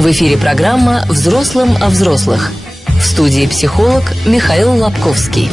В эфире программа «Взрослым о взрослых». В студии психолог Михаил Лобковский.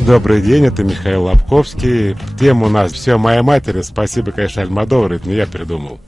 Добрый день, это Михаил Лобковский. Тема у нас «Все моя матери». Спасибо, конечно, Альмадовар, это не я придумал.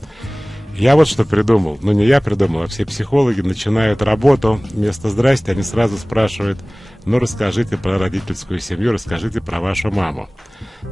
Я вот что придумал. Ну, не я придумал, а все психологи начинают работу. Вместо «здрасте» они сразу спрашивают, ну, расскажите про родительскую семью, расскажите про вашу маму.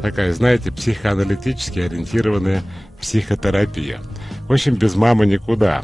Такая, знаете, психоаналитически ориентированная психотерапия. В общем, без мамы никуда.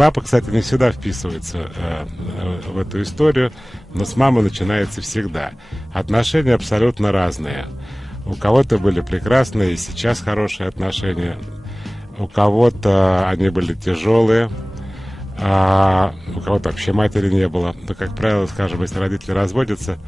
Папа, кстати, не всегда вписывается э, э, в эту историю, но с мамой начинается всегда. Отношения абсолютно разные. У кого-то были прекрасные, и сейчас хорошие отношения у кого-то они были тяжелые, а у кого-то вообще матери не было. Но, как правило, скажем, если родители разводятся,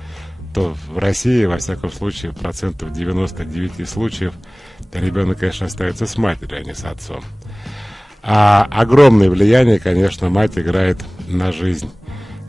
то в России, во всяком случае, процентов 99 случаев ребенок, конечно, остается с матерью, а не с отцом. А огромное влияние, конечно, мать играет на жизнь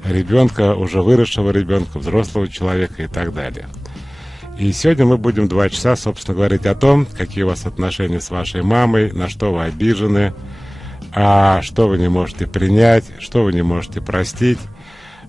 ребенка, уже выросшего ребенка, взрослого человека и так далее. И сегодня мы будем два часа, собственно, говорить о том, какие у вас отношения с вашей мамой, на что вы обижены, а что вы не можете принять, что вы не можете простить,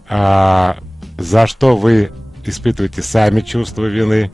а за что вы испытываете сами чувство вины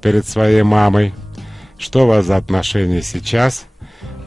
перед своей мамой, что у вас за отношения сейчас,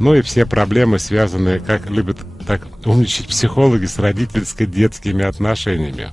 ну и все проблемы, связанные, как любят так умничать психологи, с родительско-детскими отношениями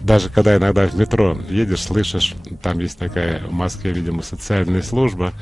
даже когда иногда в метро едешь, слышишь, там есть такая в Москве, видимо, социальная служба,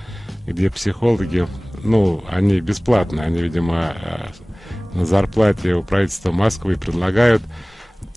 где психологи, ну, они бесплатные, они, видимо, э, на зарплате у правительства Москвы предлагают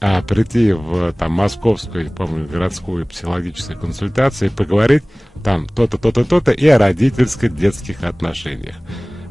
а, прийти в там московскую, помню, городскую психологическую консультацию и поговорить там то-то, то-то, то-то и о родительско-детских отношениях.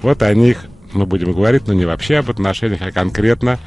Вот о них мы будем говорить, но не вообще об отношениях, а конкретно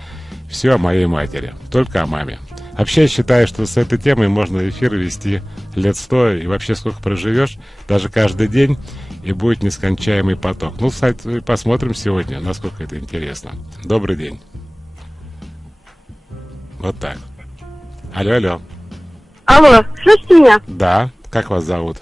все о моей матери, только о маме. Вообще считаю, что с этой темой можно эфир вести лет сто, и вообще сколько проживешь, даже каждый день, и будет нескончаемый поток. Ну, кстати, посмотрим сегодня, насколько это интересно. Добрый день. Вот так. Алло, алло. Алло, слышите меня? Да. Как вас зовут?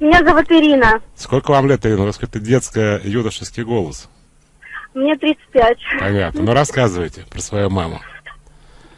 Меня зовут Ирина. Сколько вам лет, Ирина? Какой-то детский юношеский голос. Мне 35. Понятно. Ну, рассказывайте про свою маму.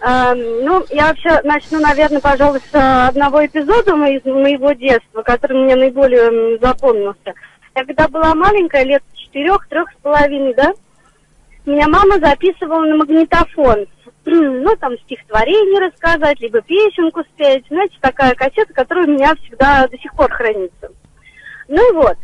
Э, ну, я вообще начну, наверное, пожалуй, с одного эпизода из моего детства, который мне наиболее запомнился. Я когда была маленькая, лет четырех, трех с половиной, да, меня мама записывала на магнитофон. Ну, там, стихотворение рассказать, либо песенку спеть. Знаете, такая кассета, которая у меня всегда до сих пор хранится. Ну и вот.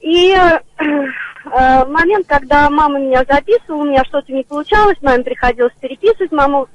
И э, э, момент, когда мама меня записывала, у меня что-то не получалось, маме приходилось переписывать, мама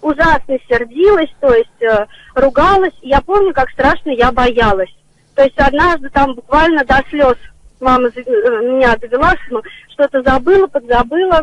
ужасно сердилась, то есть э, ругалась. Я помню, как страшно я боялась. То есть однажды там буквально до слез мама э, меня довела, что что-то забыла, подзабыла.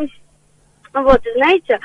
Вот, и знаете,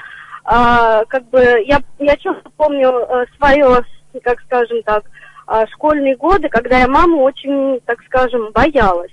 э, как бы я, я четко помню э, свое, как скажем так, э, школьные годы, когда я маму очень, так скажем, боялась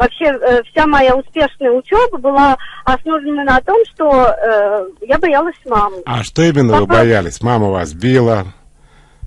вообще э, вся моя успешная учеба была основана на том, что э, я боялась мамы. А что именно Папа... вы боялись? Мама вас била?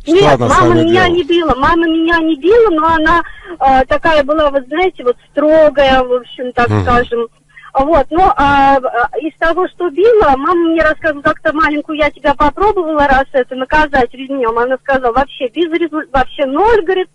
Что Нет, мама меня делала? не била, мама меня не била, но она э, такая была, вы знаете, вот строгая, в общем, так угу. скажем. Вот, ну, а, а, из того, что била, мама мне рассказывала, как-то маленькую я тебя попробовала раз это наказать ремнем. Она сказала, вообще без результата, вообще ноль, говорит,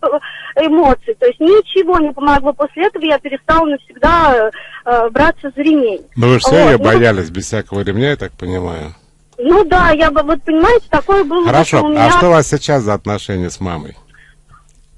эмоций. То есть ничего не помогло. После этого я перестала навсегда э, браться за ремень. Ну, вы же все вот, ее ну, боялись без всякого ремня, я так понимаю. Ну да, я бы, вот понимаете, такое было. Хорошо, а меня... а что у вас сейчас за отношения с мамой?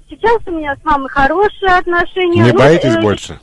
Сейчас у меня с мамой хорошие отношения. Не ну, боитесь э... больше?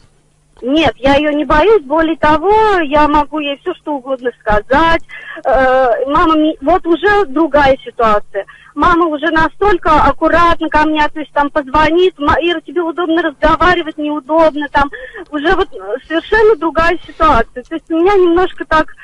Нет, я ее не боюсь. Более того, я могу ей все что угодно сказать. Э, мама, вот уже другая ситуация. Мама уже настолько аккуратно ко мне, то есть там позвонит, Ира, тебе удобно разговаривать, неудобно, там уже вот совершенно другая ситуация. То есть у меня немножко так...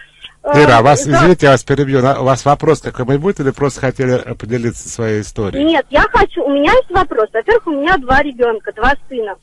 Э, Ира, а вас, да. извините, я вас перебью, у вас вопрос какой-нибудь будет или просто хотели поделиться своей историей? Нет, я хочу, у меня есть вопрос. Во-первых, у меня два ребенка, два сына.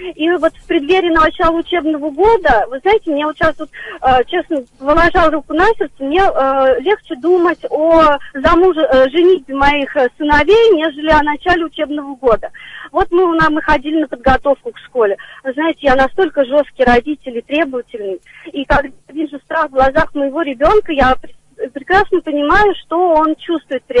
И вот в преддверии начала учебного года, вы знаете, мне вот сейчас, вот, э, честно, выложа руку на сердце, мне э, легче думать о замуж... э, женитьбе моих сыновей, нежели о начале учебного года. Вот мы, у нас- мы ходили на подготовку к школе. Вы знаете, я настолько жесткий родитель и требовательный. И когда вижу страх в глазах моего ребенка, я пр- прекрасно понимаю, что он чувствует при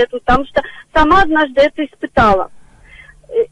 этом, потому что сама однажды это испытала.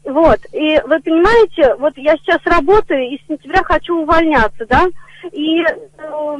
Вот, и вы понимаете, вот я сейчас работаю, и с сентября хочу увольняться, да, и э,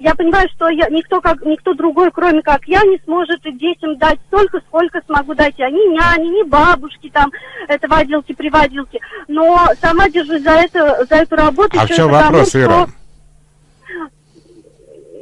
я понимаю, что я, никто, как, никто другой, кроме как я, не сможет детям дать столько, сколько смогу дать я. Ни няни, ни бабушки там, это водилки-приводилки. Но сама держусь за, это, за эту работу. А в чем потому, вопрос, что Ира?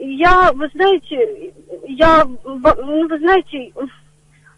Я, вы знаете, я, ну, вы знаете,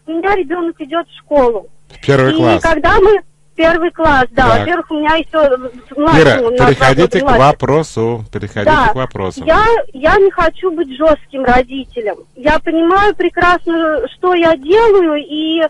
у меня ребенок идет в школу. Первый и класс. когда мы первый класс, да, Так. во-первых, у меня еще Ира, переходите к вопросу. Переходите Да. к вопросу. Я, я не хочу быть жестким родителем. Я понимаю прекрасно, что я делаю и э,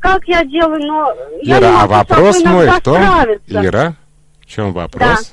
как я делаю, но я не Ира, а могу с вопрос мой в том, справиться. Ира, в чем вопрос?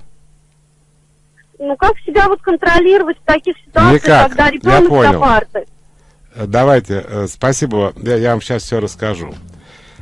Ну как себя вот контролировать в таких ситуациях, Никак. когда Я ребенок за понял. партой? Э, Давайте, э, спасибо, я, я вам сейчас все расскажу.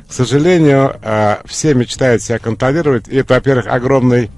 К сожалению, э, все мечтают себя контролировать, и это, во-первых, огромный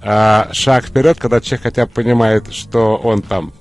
э, шаг вперед, когда человек хотя бы понимает, что он там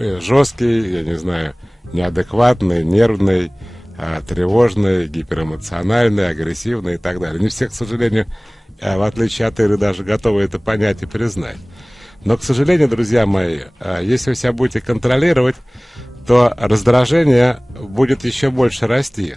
э, жесткий, я не знаю, неадекватный, нервный, тревожный, гиперэмоциональный, агрессивный и так далее. Не все, к сожалению, в отличие от Иры, даже готовы это понять и признать. Но, к сожалению, друзья мои, если вы себя будете контролировать, то раздражение будет еще больше расти.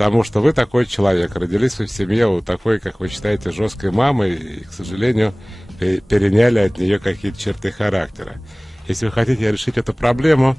Потому что вы такой человек, родились вы в семье у такой, как вы считаете, жесткой мамы, и, к сожалению, пе- переняли от нее какие-то черты характера. Если вы хотите решить эту проблему,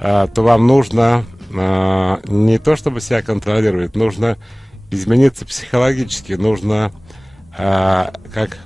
а, то вам нужно а, не то, чтобы себя контролировать, нужно измениться психологически, нужно, а, как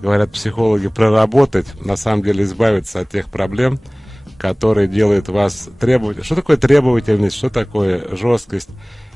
говорят психологи, проработать, на самом деле избавиться от тех проблем, которые делают вас требовательным. Что такое требовательность, что такое жесткость?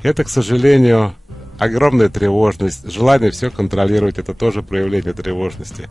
Это, к сожалению, огромная тревожность, желание все контролировать, это тоже проявление тревожности.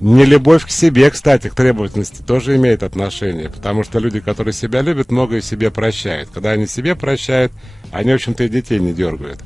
Нелюбовь к себе, кстати, к требовательности тоже имеет отношение, потому что люди, которые себя любят, многое себе прощают. Когда они себе прощают, они, в общем-то, и детей не дергают.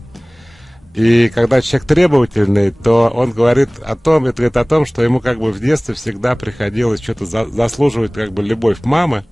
И когда человек требовательный, то он говорит о том, это говорит о том, что ему как бы в детстве всегда приходилось что-то за- заслуживать как бы любовь мамы,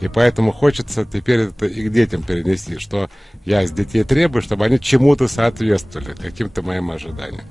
и поэтому хочется теперь это и к детям перенести, что я с детей требую, чтобы они чему-то соответствовали, каким-то моим ожиданиям.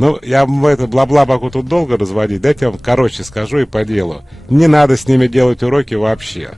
Ну, я это бла-бла могу тут долго разводить, дайте я вам короче скажу и по делу. Не надо с ними делать уроки вообще.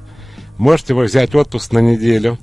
Можете вы взять отпуск на неделю,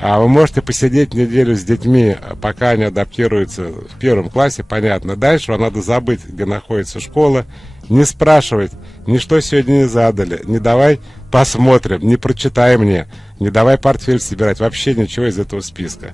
а вы можете посидеть неделю с детьми, пока они адаптируются в первом классе, понятно. Дальше вам надо забыть, где находится школа, не спрашивать, ни что сегодня не задали, не давай посмотрим, не прочитай мне, не давай портфель собирать, вообще ничего из этого списка.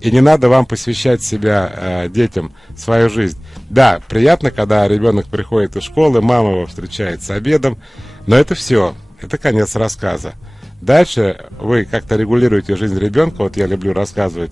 И не надо вам посвящать себя э, детям, свою жизнь. Да, приятно, когда ребенок приходит из школы, мама его встречает с обедом, но это все, это конец рассказа. Дальше вы как-то регулируете жизнь ребенка. Вот я люблю рассказывать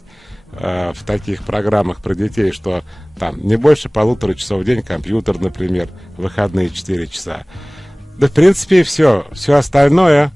э, в таких программах про детей, что там не больше полутора часов в день компьютер, например, выходные 4 часа. Да, в принципе, все. Все остальное,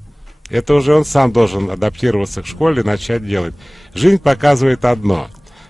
это уже он сам должен адаптироваться к школе и начать делать. Жизнь показывает одно,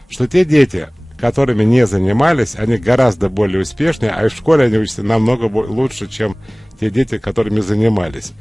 что те дети, которыми не занимались, они гораздо более успешнее, а и в школе они учатся намного лучше, чем те дети, которыми занимались.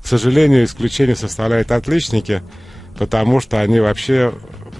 К сожалению, исключение составляют отличники, потому что они вообще,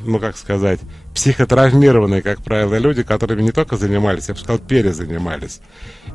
ну как сказать, психотравмированные, как правило, люди, которыми не только занимались, я бы сказал, перезанимались.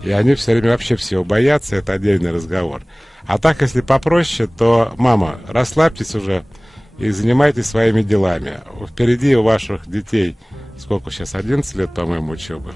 И они все время вообще всего боятся, это отдельный разговор. А так, если попроще, то, мама, расслабьтесь уже и занимайтесь своими делами. Впереди у ваших детей, сколько сейчас, 11 лет, по-моему, учебы?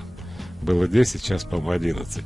Было 10, сейчас, по-моему, 11.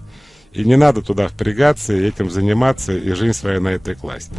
И не надо туда впрягаться и этим заниматься, и жизнь свою на этой класть.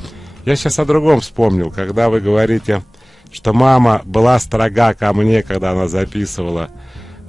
Я сейчас о другом вспомнил, когда вы говорите, что мама была строга ко мне, когда она записывала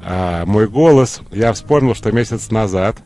а, мой голос. Я вспомнил, что месяц назад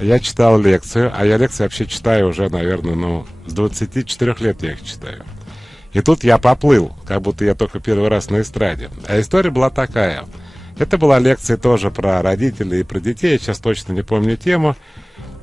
я читал лекцию, а я лекции вообще читаю уже, наверное, ну, с 24 лет я их читаю. И тут я поплыл, как будто я только первый раз на эстраде. А история была такая. Это была лекция тоже про родителей и про детей, я сейчас точно не помню тему.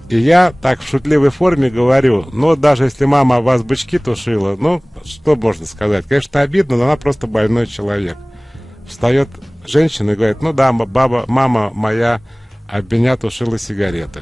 И я так в шутливой форме говорю, ну, даже если мама вас бычки тушила, ну, что можно сказать? Конечно, обидно, но она просто больной человек. Встает женщина и говорит, ну да, баба, мама моя об меня тушила сигареты.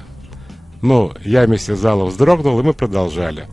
Ну, я вместе с залом вздрогнул, и мы продолжали.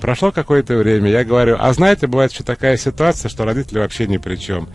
Прошло какое-то время, я говорю, а знаете, бывает еще такая ситуация, что родители вообще ни при чем.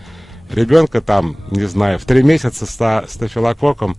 Ребенка там, не знаю, в три месяца с стафилококком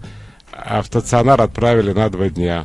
а в стационар отправили на два дня.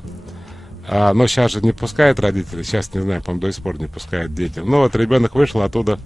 А, но сейчас же не пускают родители, сейчас, не знаю, по-моему, до сих пор не пускают детям. Ну вот ребенок вышел оттуда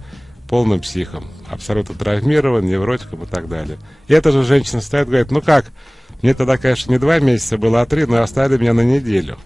полным психом, абсолютно травмирован, невротиком и так далее. И эта же женщина стоит говорит, ну как, мне тогда, конечно, не два месяца было, а три, но оставили меня на неделю.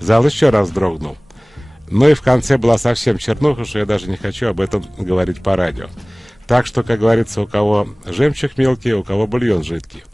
Зал еще раз дрогнул. Ну и в конце была совсем чернуха, что я даже не хочу об этом говорить по радио. Так что, как говорится, у кого жемчуг мелкий, у кого бульон жидкий.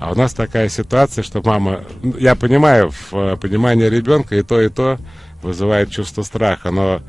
А у нас такая ситуация, что мама... Я понимаю, в э, понимании ребенка и то, и то вызывает чувство страха, но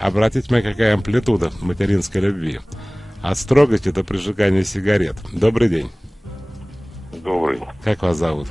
обратите внимание, какая амплитуда материнской любви. От строгости до прижигания сигарет. Добрый день. Добрый. Как вас зовут?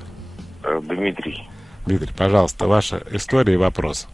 Э, Дмитрий. Дмитрий, пожалуйста, ваша история и вопрос.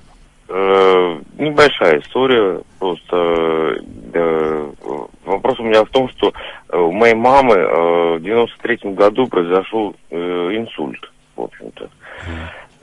Э, небольшая история, просто э, вопрос у меня в том, что у моей мамы в 93-м году произошел инсульт, в общем-то.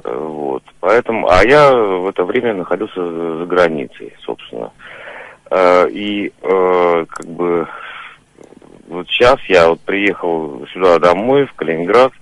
Вот. Поэтому, а я в это время находился за границей, собственно. И как бы вот сейчас я вот приехал сюда домой, в Калининград,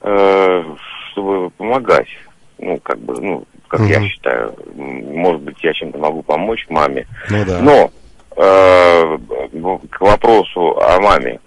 э, чтобы помогать. Ну, как бы, ну, как угу. я считаю, может быть, я чем-то могу помочь маме. Ну, да. Но э, к вопросу о маме.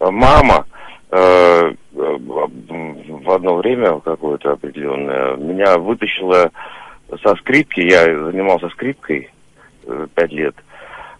Мама э, в одно время какое-то определенное меня вытащила со скрипки, я занимался скрипкой э, пять лет,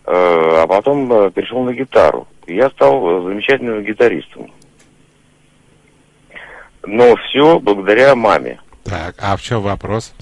а потом перешел на гитару. Я стал замечательным гитаристом. Но все благодаря маме. Так, а в чем вопрос?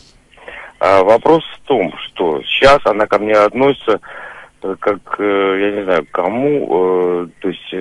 А вопрос в том, что сейчас она ко мне относится э, как, я не знаю, кому, то есть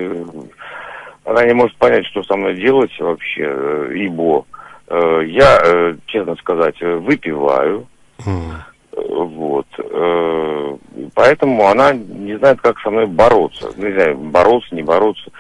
она не может понять, что со мной делать вообще, ибо я, честно сказать, выпиваю, mm. Вот. Э, поэтому она не знает, как со мной бороться. Ну, не знаю, бороться, не бороться.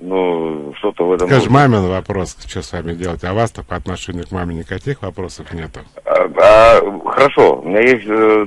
Ну, что-то в этом... Скажи, мамин вопрос, что с вами делать? А вас-то по отношению к маме никаких вопросов нету? А, а, хорошо, у меня есть э,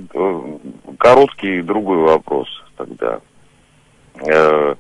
короткий другой вопрос тогда. Э,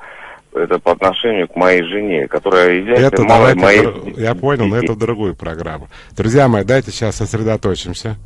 это по отношению к моей жене, которая является это малой моей... Я понял, но это в другую программу. Друзья мои, давайте сейчас сосредоточимся.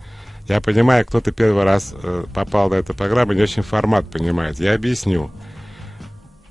Я понимаю, кто-то первый раз э, попал на эту программу, не очень формат понимает. Я объясню.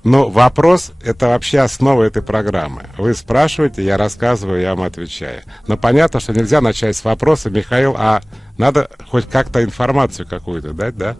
Но вопрос – это вообще основа этой программы. Вы спрашиваете, я рассказываю, я вам отвечаю. Но понятно, что нельзя начать с вопроса, Михаил, а надо хоть как-то информацию какую-то дать, да?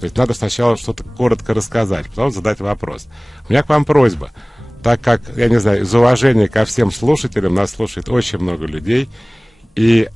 То есть надо сначала что-то коротко рассказать, потом задать вопрос. У меня к вам просьба. Так как, я не знаю, из уважения ко всем слушателям, нас слушает очень много людей, и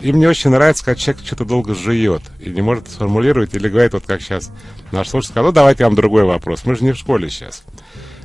и мне очень нравится, когда человек что-то долго жует и не может сформулировать или говорит, вот как сейчас наш слушатель сказал, ну давайте вам другой вопрос, мы же не в школе сейчас.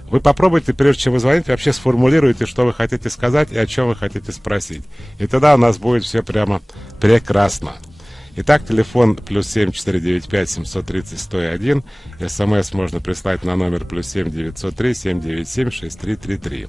Вы попробуйте, прежде чем вы звоните, вообще сформулируйте, что вы хотите сказать и о чем вы хотите спросить. И тогда у нас будет все прямо прекрасно. Итак, телефон плюс семь четыре девять пять семьсот тридцать сто один. СМС можно прислать на номер плюс семь девятьсот три семь девять семь шесть три три три.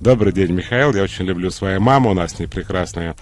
Добрый день, Михаил. Я очень люблю свою маму. У нас с ней прекрасная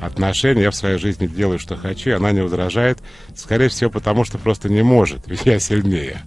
отношения, я в своей жизни делаю, что хочу, она не возражает. Скорее всего, потому что просто не может, ведь я сильнее.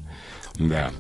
Да.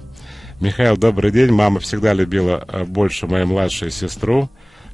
Михаил, добрый день. Мама всегда любила э, больше мою младшую сестру.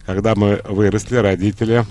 Когда мы выросли, родители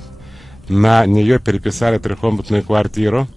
на нее переписали трехкомнатную квартиру,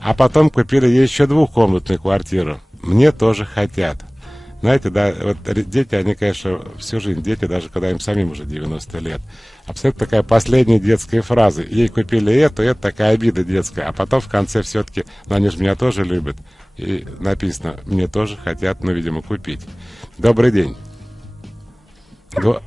а потом купили ей еще двухкомнатную квартиру. Мне тоже хотят. Знаете, да, вот дети, они, конечно, всю жизнь дети, даже когда им самим уже 90 лет. Абсолютно такая последняя детская фраза. Ей купили это, это такая обида детская. А потом в конце все-таки, ну они же меня тоже любят. И написано, мне тоже хотят, ну, видимо, купить. Добрый день.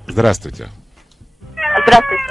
Здравствуйте. Здравствуйте.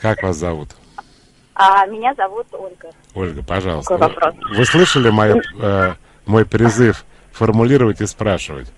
Как вас зовут? А, меня зовут Ольга. Ольга, пожалуйста. Какой вопрос? Вы слышали мой, э, мой призыв формулировать и спрашивать?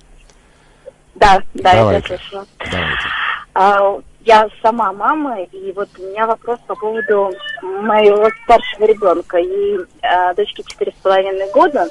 Да, да, Давайте. я слышала. Давайте. А, я сама мама, и вот у меня вопрос по поводу моего старшего ребенка. И а, дочке четыре с половиной года.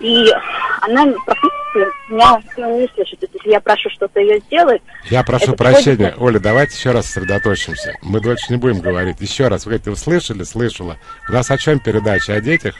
И она практически меня ну, не слышит. То есть, если я прошу что-то ее сделать, Я прошу прощения. приходится- Оля, давайте еще раз сосредоточимся. Мы дольше не будем говорить. Еще раз. Вы это слышали? Слышала. У нас о чем передача? О детях?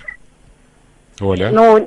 Оля? ну...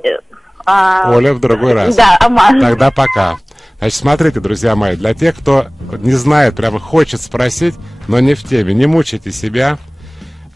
а, Оля в другой раз. Да, Аман. Тогда пока. Значит, смотрите, друзья мои, для тех, кто не знает, прямо хочет спросить, но не в теме, не мучайте себя.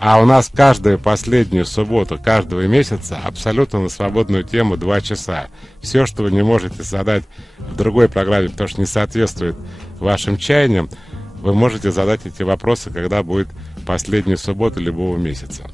А у нас каждую последнюю субботу каждого месяца абсолютно на свободную тему два часа. Все, что вы не можете задать в другой программе, потому что не соответствует вашим чаяниям, вы можете задать эти вопросы, когда будет последняя суббота любого месяца.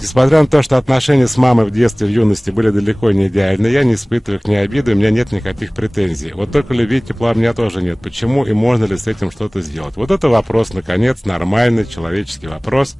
Несмотря на то, что отношения с мамой в детстве, в юности были далеко не идеальны, я не испытываю к ней обиды, у меня нет никаких претензий. Вот только любви и тепла у меня тоже нет. Почему и можно ли с этим что-то сделать? Вот это вопрос, наконец, нормальный человеческий вопрос,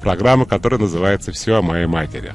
программа, которая называется «Все о моей матери».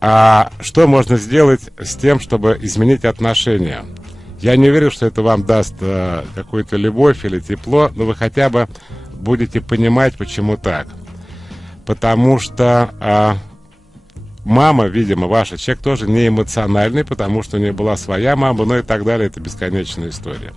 А что можно сделать с тем, чтобы изменить отношения? Я не уверен, что это вам даст э, какую-то любовь или тепло, но вы хотя бы будете понимать, почему так потому что а, мама, видимо, ваша, человек тоже не эмоциональный, потому что у нее была своя мама, ну и так далее, это бесконечная история.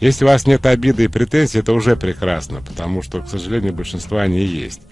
Если у вас нет обиды и претензий, это уже прекрасно, потому что, к сожалению, большинство они есть.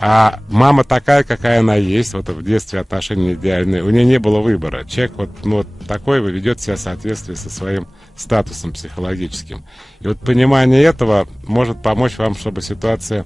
А мама такая, какая она есть, вот в детстве отношения идеальные, у нее не было выбора. Человек вот, ну, вот такой ведет себя в соответствии со своим статусом психологическим. И вот понимание этого может помочь вам, чтобы ситуация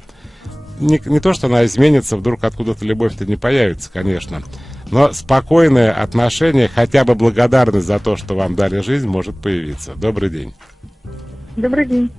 не, не то, что она изменится, вдруг откуда-то любовь-то не появится, конечно. Но спокойное отношение, хотя бы благодарность за то, что вам дали жизнь, может появиться. Добрый день. Добрый день.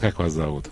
Как вас зовут?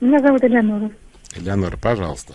Меня зовут Элеонора. Элеонора, пожалуйста.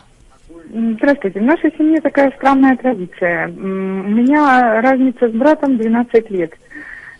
Здравствуйте. В нашей семье такая странная традиция. У меня разница с братом 12 лет.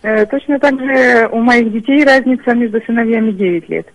Э, Точно так же у моих детей разница между сыновьями 9 лет.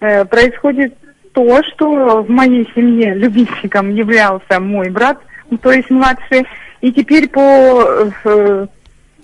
Э, Происходит то, что в моей семье любимчиком являлся мой брат, ну, то есть младший, и теперь по, э,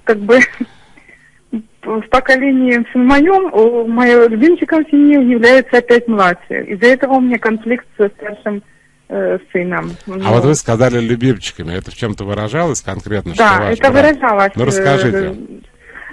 как бы, в поколении в моем, у- моим любимчиком в семье является опять младший. Из-за этого у меня конфликт со старшим э, сыном. А вот вы сказали любимчиками. Это в чем-то выражалось конкретно? что Да, ваш это брат? выражалось. Ну, расскажите.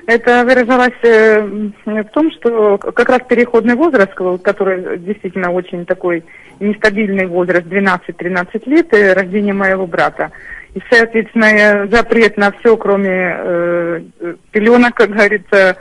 Это выражалось э, в том, что как раз переходный возраст, который действительно очень такой нестабильный возраст, 12-13 лет, э, рождение моего брата. И, соответственно, запрет на все, кроме э, пеленок, как говорится,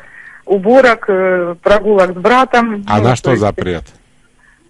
уборок, э, прогулок с братом. А Ну, на то что есть, запрет?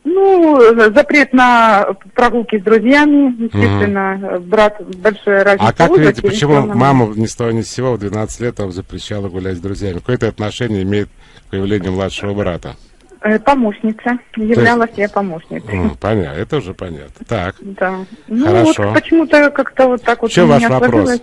Ну, э, запрет на прогулки с друзьями, естественно, э, брат большая разница А как видите, почему мама ни с того ни с сего в 12 лет вам запрещала гулять с друзьями? Какое это отношение имеет к появлению младшего брата? Э, Помощница. Являлась я помощницей. М, Понятно, это уже понятно. Так, Да. Ну Хорошо. вот почему-то как-то вот так вот чем у ваш меня вопрос? сложилось.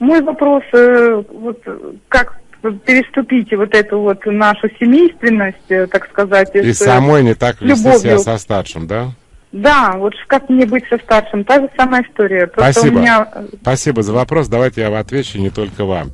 Мой вопрос, э, вот как переступить вот эту вот нашу семейственность, э, так сказать. и с, э, самой не так вести себя любовью. со старшим, да? Да, вот как мне быть со старшим, та же самая история. Просто Спасибо. меня э, Спасибо за вопрос. Давайте я отвечу не только вам.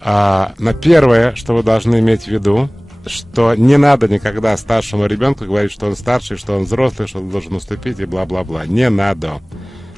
А, на первое, что вы должны иметь в виду, что не надо никогда старшему ребенку говорить, что он старший, что он взрослый, что он должен уступить и бла-бла-бла. Не надо.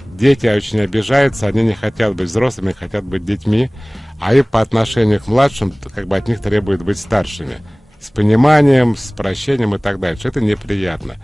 Дети очень обижаются, они не хотят быть взрослыми, хотят быть детьми, а и по отношению к младшим, как бы от них требует быть старшими. С пониманием, с прощением и так дальше. Это неприятно.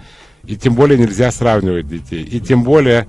И тем более нельзя сравнивать детей. И тем более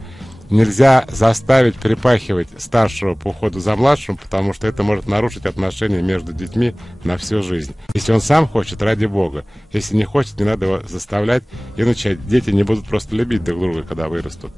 нельзя заставить перепахивать старшего по уходу за младшим, потому что это может нарушить отношения между детьми на всю жизнь. Если он сам хочет, ради бога. Если не хочет, не надо его заставлять, иначе дети не будут просто любить друг друга, когда вырастут.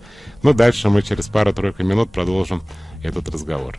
Ну, дальше мы через пару-тройку минут продолжим этот разговор.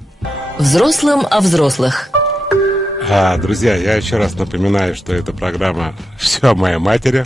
Взрослым о взрослых. А, друзья, я еще раз напоминаю, что эта программа «Все о моей матери».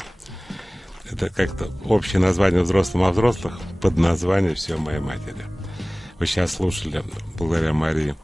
Это как-то общее название взрослым о взрослых под названием «Все моей матери». Вы сейчас слушали, благодаря Марии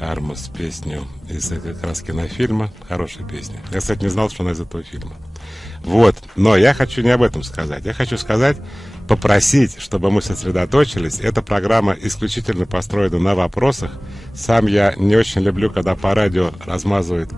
Армус, песню из как раз кинофильма. Хорошая песня. Я, кстати, не знал, что она из этого фильма. Вот, но я хочу не об этом сказать. Я хочу сказать, попросить, чтобы мы сосредоточились. Эта программа исключительно построена на вопросах. Сам я не очень люблю, когда по радио размазывают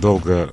долго,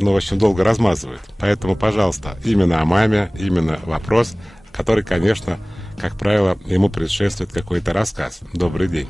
ну, очень долго размазывают. Поэтому, пожалуйста, именно о маме, именно вопрос, который, конечно, как правило, ему предшествует какой-то рассказ. Добрый день.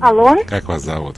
Алло. Как вас зовут?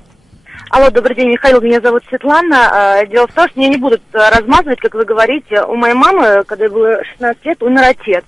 Алло, добрый день, Михаил, меня зовут Светлана. Э, Дело в том, что меня не будут э, размазывать, как вы говорите. У моей мамы, когда ей было 16 лет, умер отец.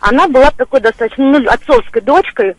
Она была такой достаточно ну, отцовской дочкой.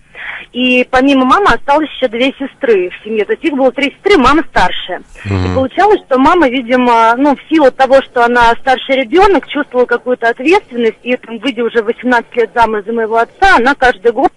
И помимо мамы осталось еще две сестры в семье. То есть их было три сестры, мама старшая. И получалось, что мама, видимо, ну, в силу того, что она старший ребенок, чувствовала какую-то ответственность. И там, выйдя уже 18 лет замуж за моего отца, она каждый год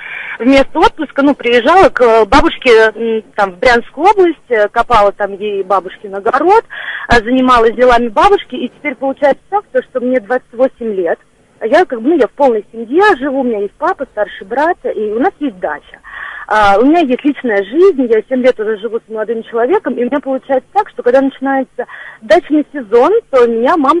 вместо отпуска, ну, приезжала к э, бабушке там в Брянскую область, э, копала там ей бабушкин огород, э, занималась делами бабушки, и теперь получается так, то, что мне 28 лет, я как бы, ну, я в полной семье живу, у меня есть папа, старший брат, и у нас есть дача. А, у меня есть личная жизнь, я 7 лет уже живу с молодым человеком, и у меня получается так, что когда начинается дачный сезон, то меня мама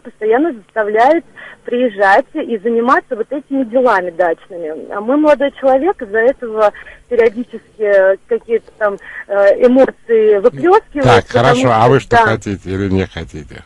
постоянно заставляет приезжать и заниматься вот этими делами дачными. А мой молодой человек из-за этого периодически какие-то там э, эмоции выплескивает. Так, хорошо, а вы что да. хотите или не хотите?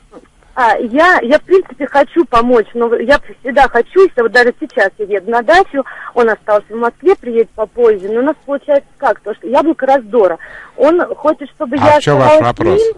А, я, я, в принципе, хочу помочь, но я всегда хочу, если вот даже сейчас я еду на дачу, он остался в Москве, приедет попозже, но у нас получается как, то, что яблоко раздора. Он хочет, чтобы А я в чём ваш вопрос? ним.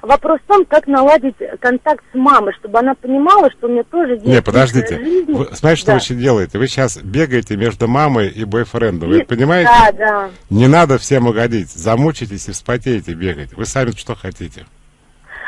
Вопрос в том, как наладить контакт с мамой, чтобы она понимала, что у меня тоже есть Не, подождите. жизнь. Вы, знаете, что Да. вы сейчас делаете? Вы сейчас бегаете между мамой и бойфрендом. Вы И- понимаете? Да, да. Не надо всем угодить. Замучитесь и вспотеете бегать. Вы сами что хотите?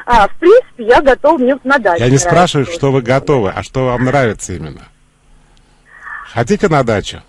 А, в принципе, я готова мне на дачу. Я не спрашиваю, что вы готовы, а что вам нравится именно. Хотите на дачу?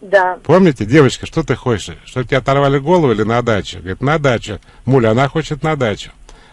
Да. Помните, девочка, что ты хочешь? Чтобы тебе оторвали голову или на дачу? Говорит, на дачу. Муля, она хочет на дачу.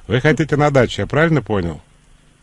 Вы хотите на дачу, я правильно понял?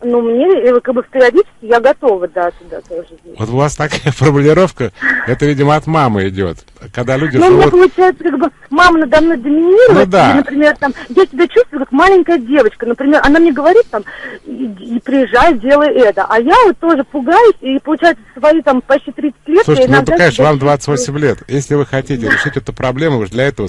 Ну, мне, э, как бы, периодически я готова, да, туда тоже. Вот у вас такая формулировка, это, видимо, от мамы идет. Когда люди Ну, у меня живут... получается, как бы, мама надо мной доминирует, Ну да. или, например, там, я себя чувствую как маленькая девочка, например, она мне говорит, там, и, и приезжай, делай это, а я вот тоже пугаюсь, и, получается, свои, там, почти 30 лет Слушайте, ну, конечно, вам чувствую- 28 лет. Если вы хотите решить эту проблему, вы же для этого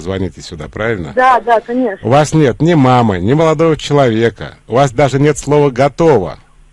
звоните сюда, правильно? Да, да, конечно. У вас нет ни мамы, ни молодого человека. У вас даже нет слова «готово».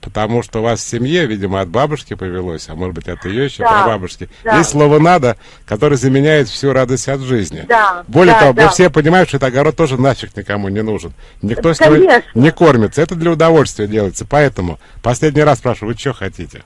Потому что у вас в семье, видимо, от бабушки повелось, а может быть от ее еще, Да, прабабушки. да. Есть слово «надо», которое заменяет всю радость от жизни. Да, Более да, того, да. мы все понимаем, что этот огород тоже нафиг никому не нужен. Никто с него Конечно. не кормится. Это для удовольствия делается. Поэтому последний раз спрашиваю, вы что хотите?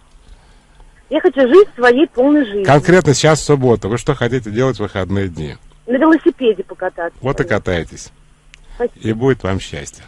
Я хочу жить своей полной жизнью. Конкретно сейчас суббота. Вы что хотите делать в выходные дни? На велосипеде покататься. Вот и катайтесь. Спасибо. И будет вам счастье.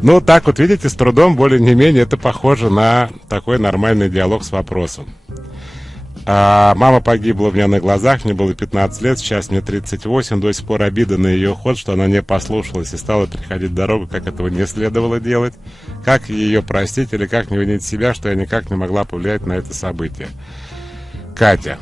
Ну, так вот, видите, с трудом, более не менее, это похоже на такой нормальный диалог с вопросом. А, мама погибла у меня на глазах, мне было 15 лет, сейчас мне 38, до сих пор обида на ее ход, что она не послушалась и стала переходить дорогу, как этого не следовало делать. Как ее простить или как не винить себя, что я никак не могла повлиять на это событие. Катя.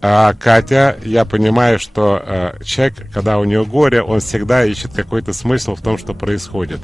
А, Катя, я понимаю, что э, человек, когда у него горе, он всегда ищет какой-то смысл в том, что происходит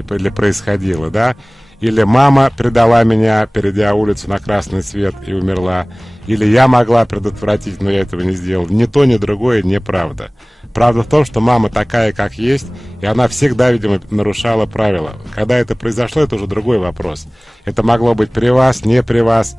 или происходило, да? Или мама предала меня, перейдя улицу на красный свет и умерла. Или я могла предотвратить, но я этого не сделал. Ни то, ни другое неправда. Правда в том, что мама такая, как есть, и она всегда, видимо, нарушала правила. Когда это произошло, это уже другой вопрос. Это могло быть при вас, не при вас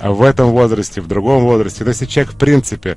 а в этом возрасте, в другом возрасте. Но если человек, в принципе,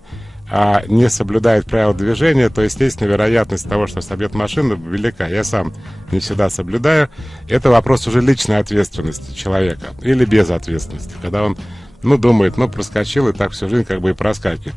а, не соблюдает правила движения, то, естественно, вероятность того, что собьет машину, велика. Я сам не всегда соблюдаю. Это вопрос уже личной ответственности человека. Или без ответственности. Когда он, ну, думает, ну, проскочил, и так всю жизнь как бы и проскакивает.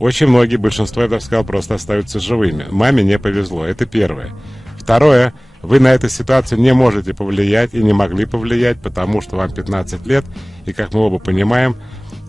Очень многие, большинство, я бы сказал, просто остаются живыми. Маме не повезло. Это первое. Второе. Вы на эту ситуацию не можете повлиять и не могли повлиять, потому что вам 15 лет, и, как мы оба понимаем,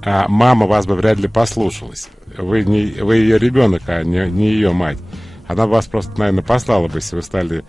а, мама вас бы вряд ли послушалась. Вы, не, вы ее ребенок, а не, не ее мать. Она вас просто, наверное, послала бы, если вы стали,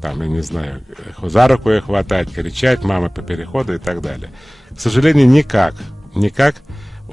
там, я не знаю, за руку ее хватать, кричать, мама по переходу и так далее. К сожалению, никак, никак.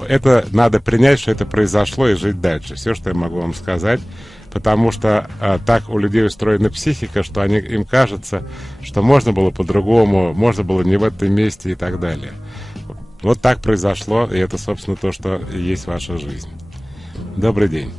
Это надо принять, что это произошло, и жить дальше. Все, что я могу вам сказать. потому что а, так у людей устроена психика, что они, им кажется, что можно было по-другому, можно было не в этом месте и так далее. Вот так произошло, и это, собственно, то, что есть ваша жизнь. Добрый день.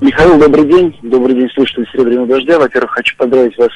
Михаил, добрый день. Добрый день, слушатели Серебряного дождя. Во-первых, хочу поздравить вас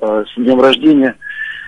э, с днем рождения.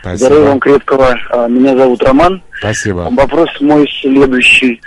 Спасибо. Здоровья вам крепкого. Э, меня зовут Роман. Спасибо. Вопрос мой следующий.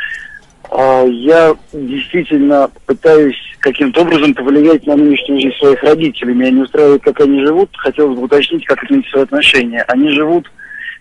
Э, я действительно пытаюсь каким-то образом повлиять на нынешнюю жизнь своих родителей. Меня не устраивает, как они живут. Хотелось бы уточнить, как изменить свои отношения. Они живут,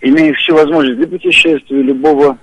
имея всю возможность для путешествия, любого,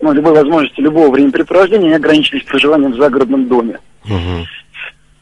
ну, любой возможности, любого времяпрепровождения, они ограничились проживанием в загородном доме Мгм.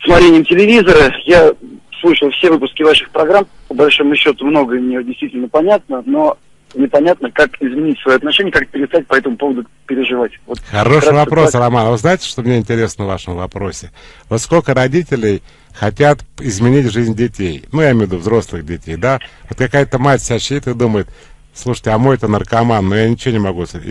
смотрением телевизора. Я слушал все выпуски ваших программ. По большому счету многое мне действительно понятно, но непонятно, как изменить свои отношения, как перестать по этому поводу переживать. Вот Хороший вопрос, так. Роман. А Вы знаете, что мне интересно в вашем вопросе? Вот сколько родителей хотят изменить жизнь детей? Ну, я имею в виду взрослых детей, да? Вот какая-то мать себя сидит и думает, слушайте, а мой-то наркоман, но я ничего не могу. с этим».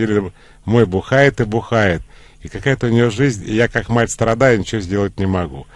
Или мой бухает и бухает. И какая-то у нее жизнь, и я как мать страдаю, ничего сделать не могу.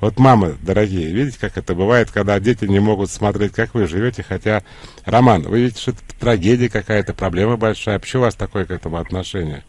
Вот мамы, дорогие, видите, как это бывает, когда дети не могут смотреть, как вы живете, хотя, Роман, вы видите, что это трагедия какая-то, проблема большая. Почему у вас такое к этому отношение?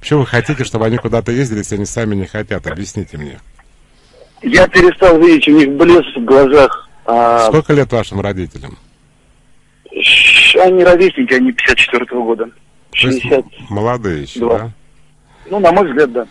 Почему вы хотите, чтобы они куда-то ездили, если они сами не хотят? Объясните мне. Я перестал видеть у них блеск в глазах. А, Сколько лет вашим родителям? они ровесники, они 54 года. То есть 60. молодые еще, да? Ну, на мой взгляд, да.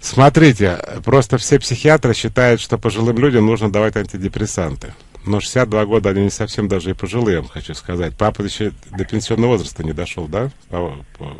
Смотрите, просто все психиатры считают, что пожилым людям нужно давать антидепрессанты. Но 62 года они не совсем даже и пожилые, я вам хочу сказать. Папа еще до пенсионного возраста не дошел, да? По, по,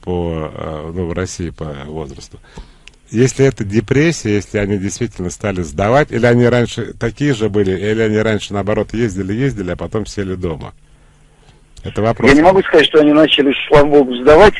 по, э, ну, в России по возрасту. Если это депрессия, если они действительно стали сдавать, или они раньше такие же были, или они раньше, наоборот, ездили-ездили, а потом сели дома. Это вопрос. Я не могу сказать, что они начали, слава богу, сдавать.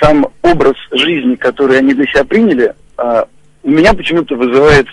Сам образ жизни, который они для себя приняли, а, у меня почему-то вызывает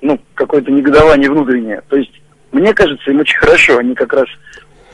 ну, какое-то негодование внутреннее. То есть, мне кажется, им очень хорошо. Они как раз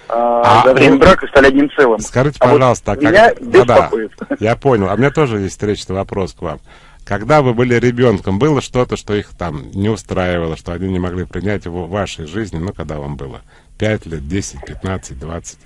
а, за время брака стали одним целым. Скажите, А вот пожалуйста, а как... беспокоит. я понял. А у меня тоже есть встречный вопрос к вам. Когда вы были ребенком, было что-то, что их там не устраивало, что они не могли принять в вашей жизни, ну, когда вам было? Пять лет, 10, 15, 20?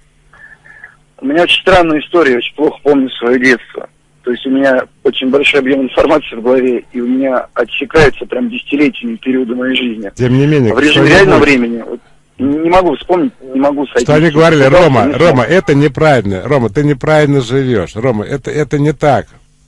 У меня очень странная история, я очень плохо помню свое детство. То есть у меня очень большой объем информации в голове, и у меня отсекается прям десятилетиями периода моей жизни. Тем не менее, В режиме реального времени вот, не могу вспомнить, не могу сойти. Что они говорили, Рома, не Рома, это неправильно, Рома, ты неправильно живешь, Рома, это, это не так.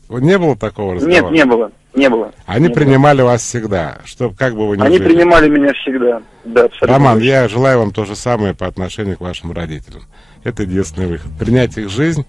Не было такого разговора? Нет, не было, не было. Они Не было. принимали вас всегда, что как бы вы ни Они жили. принимали меня всегда, да, абсолютно. Роман, точно. я желаю вам то же самое по отношению к вашим родителям. Это единственный выход. Принять их жизнь,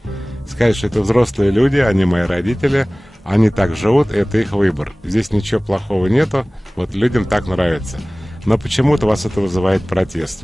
сказать, что это взрослые люди, они мои родители, они так живут, это их выбор. Здесь ничего плохого нету, вот людям так нравится. Но почему-то вас это вызывает протест.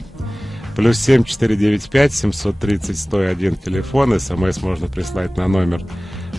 Плюс 7 495 730 101 телефон, смс можно прислать на номер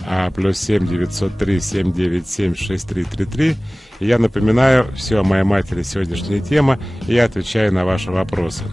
а, плюс 7 903 797 6333. И я напоминаю, все о матери сегодняшняя тема, и я отвечаю на ваши вопросы.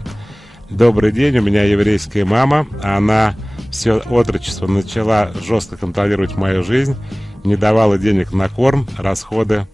Добрый день, у меня еврейская мама, она все отрочество начала жестко контролировать мою жизнь, не давала денег на корм, расходы,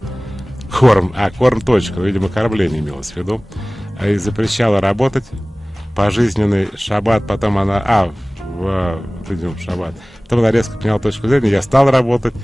корм, а корм точка, видимо, кормление имелось в виду, А и запрещала работать, пожизненный шаббат, потом она, а, в, видимо, в шаббат, потом она резко поменяла точку зрения, я стал работать,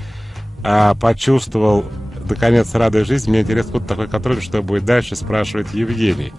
а, почувствовал, наконец, радость жизни, мне интересно, вот такой контроль, что будет дальше, спрашивает Евгений.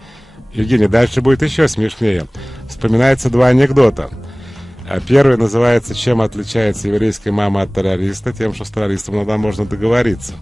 Евгений, дальше будет еще смешнее. Вспоминается два анекдота. А Первый называется «Чем отличается еврейская мама от террориста?» Тем, что с террористом иногда можно договориться.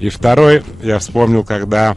И второй, я вспомнил, когда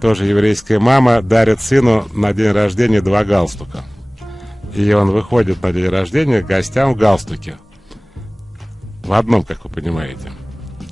тоже еврейская мама дарит сыну на день рождения два галстука. И он выходит на день рождения к гостям в галстуке. В одном, как вы понимаете.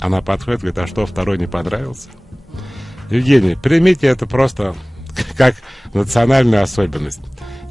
Она подходит, говорит, а что, второй не понравился? Евгений, примите это просто как национальную особенность.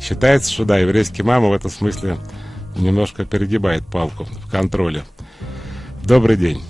Считается, что да, еврейские мамы в этом смысле немножко перегибает палку в контроле. Добрый день.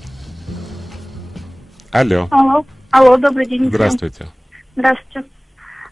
Алло. Алло. Алло, добрый день. Здравствуйте. Здравствуйте.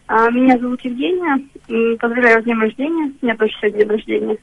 А, Меня зовут Евгения. Поздравляю с днем рождения. У меня тоже сегодня день рождения.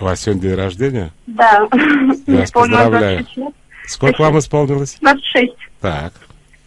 У вас сегодня день рождения? Да. Я вас поздравляю. 26 лет. Сколько вам исполнилось? 26. Так.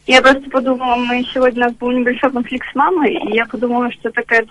Я просто подумала, мы сегодня у нас был небольшой конфликт с мамой, и я подумала, что такая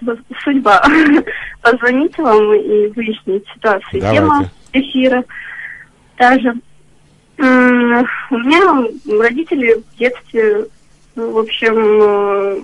судьба позвонить вам и выяснить ситуацию. Давайте. Тема эфира та же. М, У меня родители в детстве, ну, в общем, э,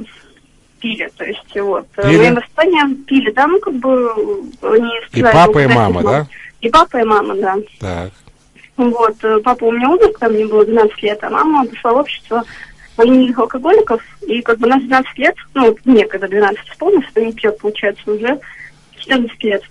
пили. То есть вот. Пили? Мои воспитания пили, да, ну как бы они И папа, и «Ну, мама, да? И папа, и мама, да. Так. Вот, э, папа у меня умер, когда мне было 12 лет, а мама пришла в общество военных алкоголиков, и как бы на 12 лет, ну, мне когда 12 исполнилось, это не пьет, получается, уже 14 лет.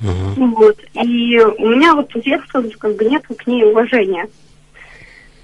Мгм. Вот, и у меня вот с детства как бы нет к ней уважения.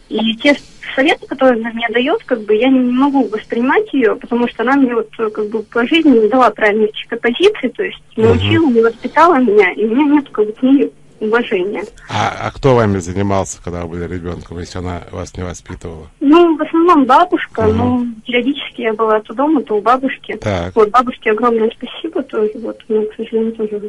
И те советы, которые она мне дает, как бы я не могу воспринимать ее, потому что она мне вот э, как бы по жизни не дала правильной позиции, то есть не Мгм. учила, не воспитала меня, и у меня нет как бы к ней уважения. А, а кто вами занимался, когда вы были ребенком, если она вас не воспитывала? Ну, в основном бабушка, Мгм. но периодически я была то дома, то у бабушки. Так. Вот, бабушке огромное спасибо тоже, вот, мне, к сожалению, тоже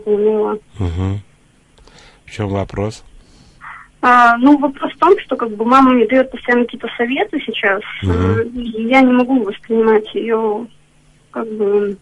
умерла. Мгм. В чем вопрос? А, ну, вопрос в том, что как бы мама мне дает постоянно какие-то советы сейчас, э, и я не могу воспринимать ее как бы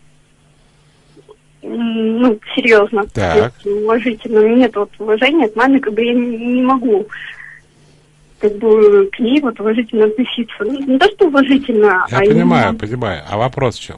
ну, серьезно, Так. то есть уважительно. У меня нет вот уважения к маме, как бы я не, не могу как бы к ней вот уважительно относиться. Ну, не то, что уважительно, Я а понимаю, именно- понимаю. А вопрос в чем?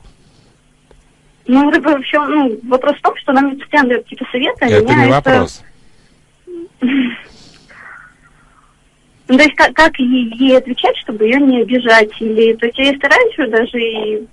Ну, это вообще, ну, вопрос в том, что она мне постоянно дает какие-то советы, а Это меня не вопрос. Ну, то есть как, как ей, ей отвечать, чтобы ее не обижать? Или, то есть я стараюсь даже и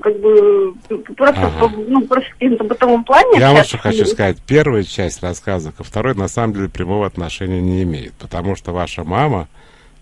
как бы просто, Ага. ну, просто в каком-то бытовом плане. Я вот что хочу сказать. Первая часть рассказа ко второй на самом деле прямого отношения не имеет. Потому что ваша мама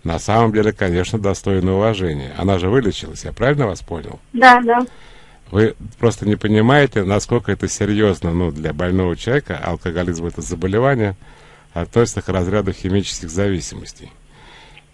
на самом деле, конечно, достойна уважения. Она же вылечилась, я правильно вас понял? Да, да. Вы просто не понимаете, насколько это серьезно ну, для больного человека. Алкоголизм это заболевание, относится к разряду химических зависимостей.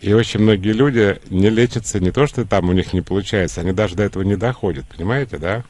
И очень многие люди не лечатся не то, что там у них не получается, они даже до этого не доходят, понимаете, да?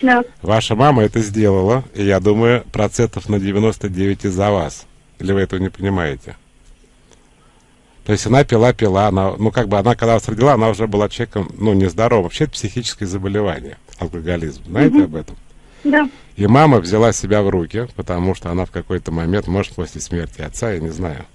Да. Ваша мама это сделала, и я думаю, процентов на 99 из-за вас. Или вы этого не понимаете? То есть она пила-пила, она, ну как бы она когда вас родила, она уже была человеком, ну, нездоровым. Вообще это психическое заболевание, алкоголизм. Знаете об этом? Да. И мама взяла себя в руки, потому что она в какой-то момент, может, после смерти отца, я не знаю,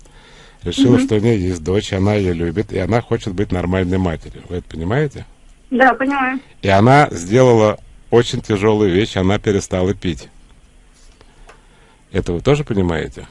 решила, что у нее есть дочь, она ее любит, и она хочет быть нормальной матерью. Вы это понимаете? Да, понимаю. И она сделала очень тяжелую вещь, она перестала пить. Это вы тоже понимаете?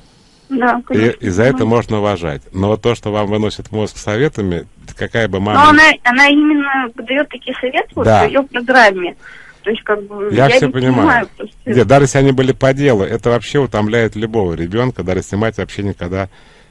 Да, И, конечно. и за это понимаю. можно уважать. Но вот то, что вам выносит мозг советами, какая бы Но мама... она, она именно дает такие советы вот Да. в ее программе. То есть, как бы, Я, все не понимаю. просто. Нет, даже если они были по делу, это вообще утомляет любого ребенка, даже если мать вообще никогда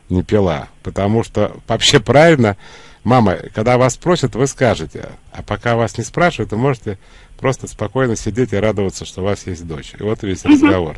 не пила. Потому что вообще правильно, мама, когда вас спросят, вы скажете. А пока вас не спрашивают, вы можете просто спокойно сидеть и радоваться, что у вас есть дочь. И вот весь разговор.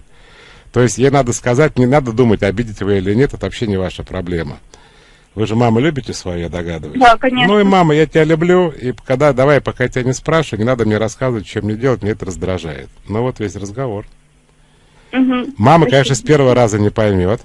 То есть ей надо сказать, не надо думать, обидите вы или нет, это вообще не ваша проблема. Вы же маму любите свою, я догадываюсь. Да, конечно. Ну и мама, я тебя люблю, и когда, давай, пока я тебя не спрашиваю, не надо мне рассказывать, что мне делать, мне это раздражает. Ну вот весь разговор. Мгм. Мама, Спасибо. конечно, с первого раза не поймет.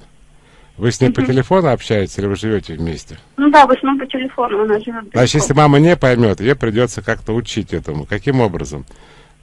Вы с ней по телефону общаетесь или вы живете вместе? Ну да, в основном по телефону она живет. Значит, если мама не поймет, ей придется как-то учить этому. Каким образом?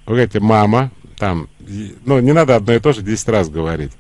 Вы говорите, мама, там, ну, не надо одно и то же 10 раз говорить.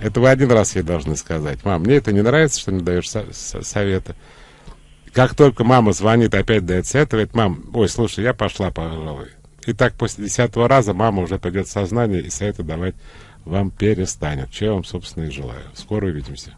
Это вы один раз ей должны сказать. Мам, мне это не нравится, что не даешь со- со- советы. Как только мама звонит, опять дает совет, говорит, мам, ой, слушай, я пошла, пожалуй. И так после десятого раза мама уже придет в сознание и советы давать вам перестанет. Чего я вам, собственно, и желаю. Скоро увидимся.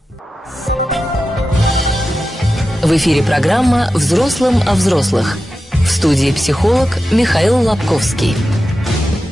В эфире программа «Взрослым о взрослых». В студии психолог Михаил Лобковский.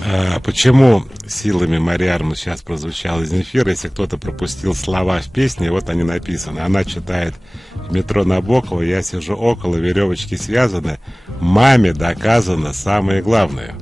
А, Почему силами Мариармы сейчас прозвучал из эфира, если кто-то пропустил слова в песне, вот они написаны. Она читает в метро Набокова, я сижу около, веревочки связаны. Маме доказано самое главное.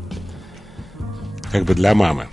Как бы для мамы.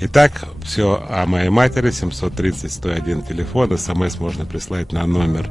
Итак, все о моей матери, 730-101 телефон, смс можно прислать на номер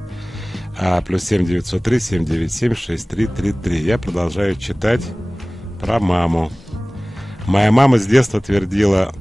а, плюс 7 903 797 6333. Я продолжаю читать про маму. Моя мама с детства твердила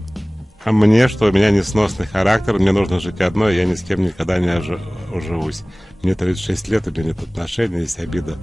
мне, что у меня несносный характер, мне нужно жить одной, я ни с кем никогда не ожи- уживусь. Мне 36 лет, у меня нет отношений, есть обида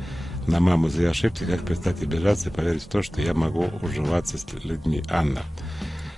на маму за ошибки. Как перестать обижаться и поверить в то, что я могу уживаться с людьми? Анна.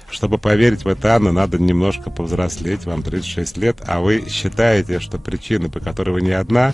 Чтобы поверить в это, Анна, надо немножко повзрослеть, вам 36 лет, а вы считаете, что причина, по которой вы не одна,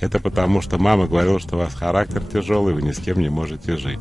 это потому, что мама говорила, что у вас характер тяжелый, вы ни с кем не можете жить.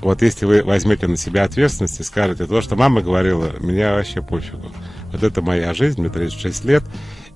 Вот если вы возьмете на себя ответственность и скажете, то, что мама говорила, меня вообще пофигу. Вот это моя жизнь, мне 36 лет,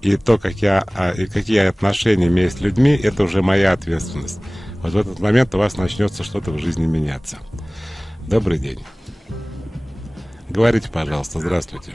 и то, как я, а, и какие отношения имею с людьми, это уже моя ответственность. Вот в этот момент у вас начнется что-то в жизни меняться. Добрый день. Говорите, пожалуйста, здравствуйте.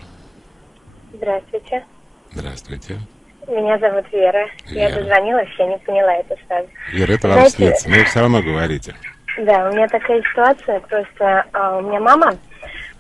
Здравствуйте. Здравствуйте. Меня зовут Вера. Я Вера. дозвонилась, я не поняла это сразу. Вера, это вам Знаете- снится, но вы все равно говорите. Да, у меня такая ситуация, просто а, у меня мама,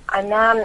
она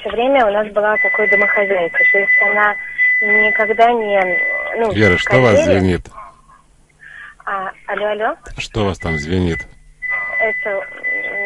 все время у нас была такой домохозяйкой, то есть она никогда не... Ну, Вера, что вас звенит? А, алло, алло, Что вас там звенит? это...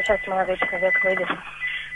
Сейчас молодой человек выйдет.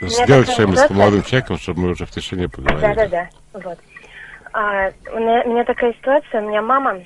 Такая что-нибудь с молодым человеком, чтобы мы уже в тишине поговорили. Да, да, да. Вот. А, у, меня, у меня такая ситуация, у меня мама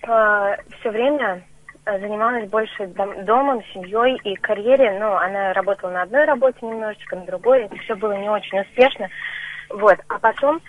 все время а, занималась больше дом- домом, семьей и карьере. Ну, она работала на одной работе немножечко, на другой. Это все было не очень успешно. Вот. А потом,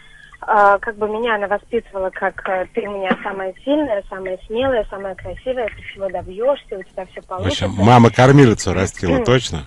а, как бы меня она воспитывала, как а, ты у меня самая сильная, самая смелая, самая красивая, ты всего добьешься, у тебя все В получится. общем, мама кормилицу растила, точно?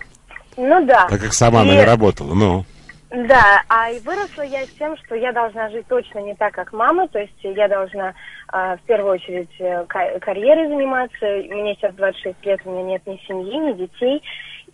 Ну да. Так как сама она И- не работала, ну. Да, а и выросла я с тем, что я должна жить точно не так, как мама, то есть я должна а, в первую очередь э, ка- карьерой заниматься. Мне сейчас 26 лет, у меня нет ни семьи, ни детей,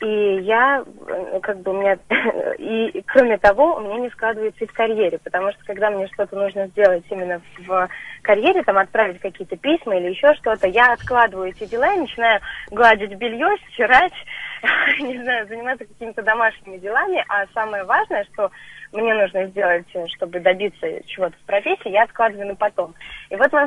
и я э, как бы у меня и кроме того у меня не складывается и в карьере, потому что когда мне что-то нужно сделать именно в карьере, там отправить какие-то письма или еще что-то, я откладываю эти дела и начинаю гладить белье, стирать, не знаю, заниматься какими-то домашними делами, а самое важное, что мне нужно сделать, э, чтобы добиться чего-то в профессии, я откладываю на потом. И вот мой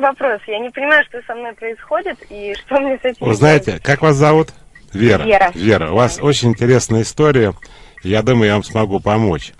вопрос. Я не понимаю, что со мной происходит и что мне с этим Вы знаете, как вас зовут? Вера. Вера. Вера, у вас очень интересная история. Я думаю, я вам смогу помочь.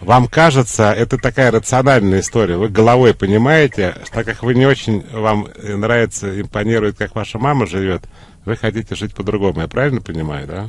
Вам кажется, это такая рациональная история. Вы головой понимаете, так как вы не очень вам нравится, импонирует, как ваша мама живет, вы хотите жить по-другому. Я правильно понимаю, да?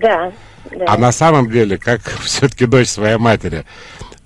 Да, да. А на самом деле, как все-таки дочь своей матери,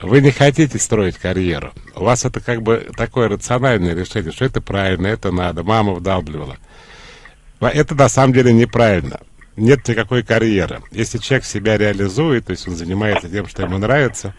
вы не хотите строить карьеру. У вас это как бы такое рациональное решение, что это правильно, это надо. Мама вдалбливала. Это на самом деле неправильно. Нет никакой карьеры. Если человек себя реализует, то есть он занимается тем, что ему нравится,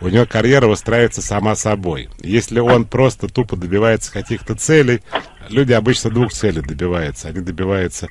у него карьера выстраивается сама собой. Если он просто тупо добивается каких-то целей, люди обычно двух целей добиваются. Они добиваются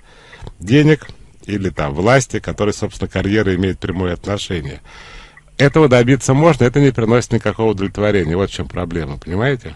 денег или там власти, которые, собственно, карьера имеет прямое отношение. Этого добиться можно, это не приносит никакого удовлетворения. Вот в чем проблема, понимаете?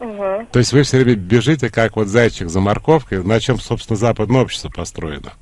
Мгм. То есть вы все время бежите, как вот зайчик за морковкой, на чем, собственно, западное общество построено.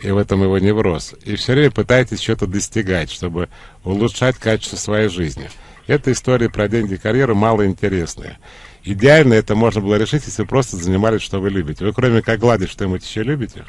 И в этом его невроз. И все время пытаетесь что-то достигать, чтобы улучшать качество своей жизни. Эта история про деньги и карьеру малоинтересная. Идеально это можно было решить, если вы просто занимались, что вы любите. Вы кроме как гладить что-нибудь еще любите?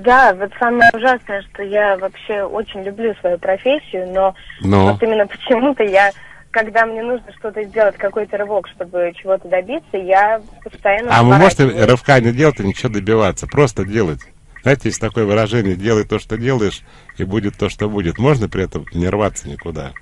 Да, вот самое ужасное, что я вообще очень люблю свою профессию, но Но. вот именно почему-то я, когда мне нужно что-то сделать, какой-то рывок, чтобы чего-то добиться, я постоянно А вы можете рывка не делать и ничего добиваться, просто делать. Знаете, есть такое выражение, делай то, что делаешь, и будет то, что будет. Можно при этом не рваться никуда?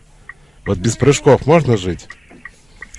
Вот без прыжков можно жить?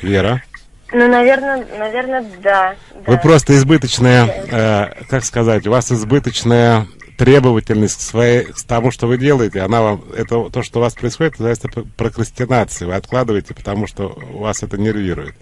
Вера? Ну, наверное, наверное, да. Вы да. просто избыточная, э, как сказать, у вас избыточная требовательность к, своей, к тому, что вы делаете, она вам, это то, что у вас происходит, называется пр- прокрастинацией. Вы откладываете, потому что вас это нервирует.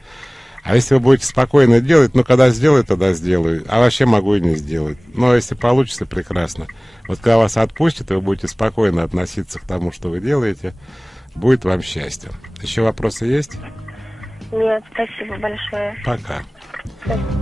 А если вы будете спокойно делать, ну, когда сделаю, тогда сделаю. А вообще могу и не сделать. Но если получится, прекрасно. Вот когда вас отпустят, вы будете спокойно относиться к тому, что вы делаете, будет вам счастье. Еще вопросы есть? Нет, спасибо большое. Пока.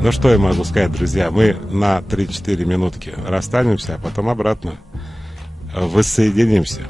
Ну что я могу сказать, друзья, мы на 3-4 минутки расстанемся, а потом обратно э, воссоединимся.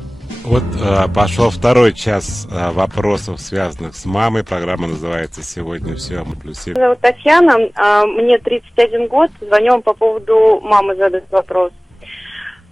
Вот э, пошел второй час э, вопросов, связанных с мамой. Программа называется «Сегодня все, мы плюс семь». Меня зовут Татьяна, а, мне 31 год, звоню вам по поводу мамы задать вопрос.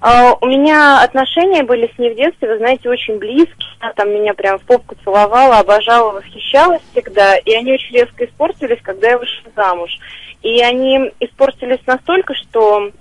А, у меня отношения были с ней в детстве, вы знаете, очень близкие. Она там меня прям в попку целовала, обожала, восхищалась всегда. И они очень резко испортились, когда я вышла замуж. И они испортились настолько, что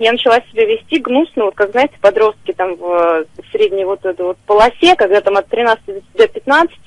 я начала себя вести гнусно, вот как, знаете, подростки там в средней вот этой вот полосе, когда там от 13 до 15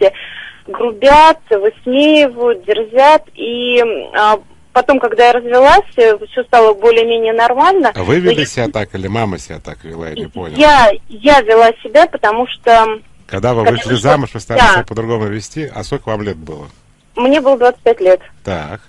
грубят, высмеивают, дерзят. И а, потом, когда я развелась, все стало более-менее нормально. А вы вели себя так или мама себя так вела, я не понял? Я, я вела себя, потому что... Когда вы вышли замуж, вы стали да. себя по-другому вести, а сколько вам лет было? Мне было 25 лет. Так.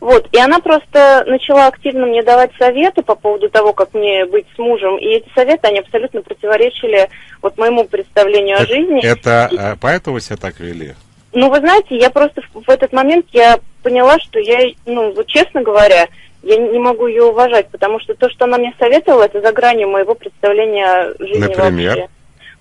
Вот, и она просто начала активно мне давать советы по поводу того, как мне быть с мужем, и эти советы, они абсолютно противоречили вот моему представлению так о жизни. Это и... А, поэтому себя так вели? Ну, вы знаете, я просто в, в этот момент я поняла, что я, ну, вот честно говоря, я не могу ее уважать, потому что то, что она мне советовала, это за гранью моего представления жизни Например? вообще.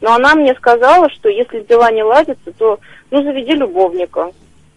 Но она мне сказала, что если дела не ладятся, то, ну, заведи любовника.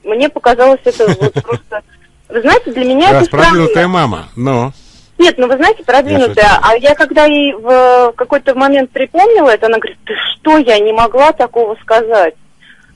Мне показалось это вот просто вы знаете, для меня Раз, это продвинутая мама, но... Нет, ну вы знаете, продвинутая. Я а я когда ей в какой-то момент припомнила это, она говорит, ты что, я не могла такого сказать.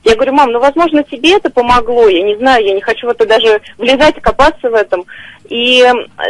Я говорю, мам, ну, возможно, тебе это помогло, я не знаю, я не хочу в это даже влезать копаться в этом. И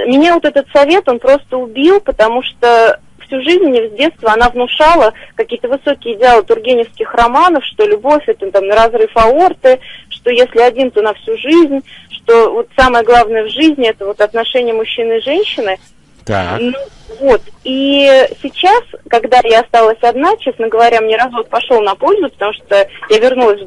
меня вот этот совет, он просто убил, потому что всю жизнь мне с детства она внушала какие-то высокие идеалы тургеневских романов, что любовь это там разрыв аорты, что если один, то на всю жизнь, что вот самое главное в жизни это вот отношения мужчины и женщины. Так. Ну, вот. И сейчас, когда я осталась одна, честно говоря, мне развод пошел на пользу, потому что я вернулась в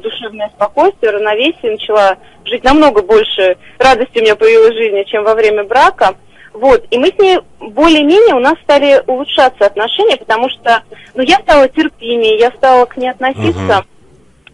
душевное спокойствие, равновесие, начала жить намного больше радости у меня появилась в жизни, чем во время брака. Вот, и мы с ней более-менее у нас стали улучшаться отношения, потому что, ну, я стала терпимее, я стала к ней относиться. Uh-huh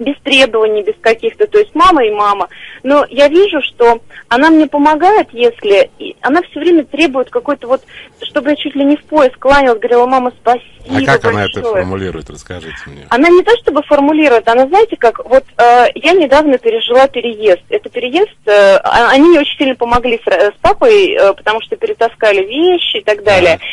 без требований, без каких-то, то есть мама и мама. Но я вижу, что она мне помогает, если она все время требует какой-то вот, чтобы я чуть ли не в пояс кланялась, говорила, мама, спасибо. А как большое. она это формулирует, расскажите мне. Она не то чтобы формулирует, она, знаете, как, вот э, я недавно пережила переезд. Это переезд, э, а, они мне очень сильно помогли с, с папой, э, потому что перетаскали вещи и так далее. Да.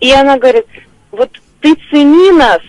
И она говорит, вот ты цени нас,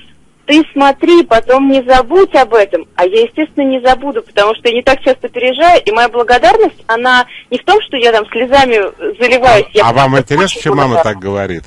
ты смотри, потом не забудь об этом. А я, естественно, не забуду, потому что я не так часто переезжаю, и моя благодарность, она не в том, что я там слезами заливаюсь. А, я а вам интересно, что мама так говорит?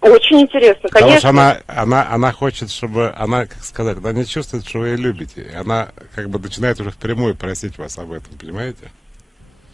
Очень интересно, Потому конечно. что она, она, она хочет, чтобы, она, как сказать, она не чувствует, что вы ее любите. Она как бы начинает уже впрямую просить вас об этом, понимаете?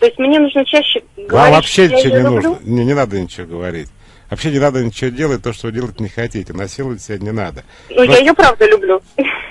То есть мне нужно чаще говорить, Вам вообще что ничего не люблю? нужно. Не, не надо ничего говорить. Вообще не надо ничего делать, то, что вы делать не хотите. Насиловать себя не надо. Ну, я ее правда люблю.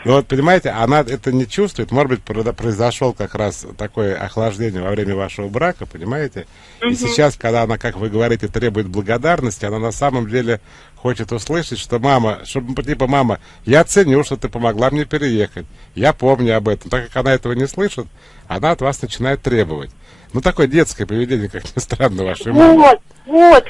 Ну вот, понимаете, она это не чувствует. Может быть, произошел как раз такое охлаждение во время вашего брака, понимаете? И сейчас, когда она, как вы говорите, требует благодарности, она на самом деле хочет услышать, что мама, чтобы типа, мама, я ценю, что ты помогла мне переехать. Я помню об этом. Так как она этого не слышит, она от вас начинает требовать. Ну, такое детское поведение, как ни странно, вашей мамы. Вот, вот.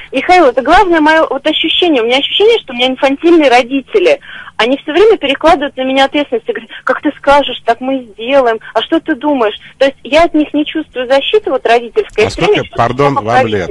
Михаил, это главное мое вот ощущение. У меня ощущение, что у меня инфантильные родители. Они все время перекладывают на меня ответственность и говорят, как ты скажешь, так мы сделаем, а что ты думаешь? То есть я от них не чувствую защиты вот родительской. А сколько, пардон, вам лет?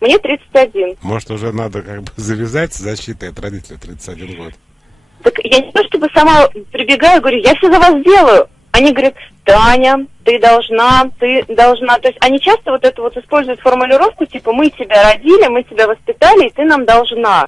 Мне 31. Может, уже надо как бы завязать защитой от родителей 31 год? Так я не то чтобы сама прибегаю, говорю, я все за вас делаю. Они говорят, Таня, ты должна, ты должна. То есть они часто вот это вот используют формулировку, типа, мы тебя родили, мы тебя воспитали, и ты нам должна.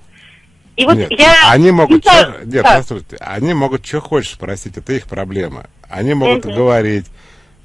И вот нет, я... Они могут... Не что, нет, да. послушайте, они могут что хочешь спросить, это их проблема. Они могут угу. говорить,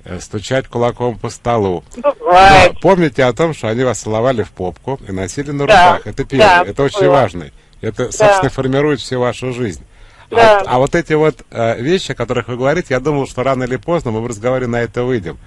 э, стучать кулаком по столу. Бывает. Но помните о том, что они вас целовали в попку и носили на руках. Да. Это первое, да, это очень было. важно. Это, собственно, да. формирует всю вашу жизнь. Да. А, а вот эти вот э, вещи, о которых вы говорите, я думал, что рано или поздно мы в разговоре на это выйдем.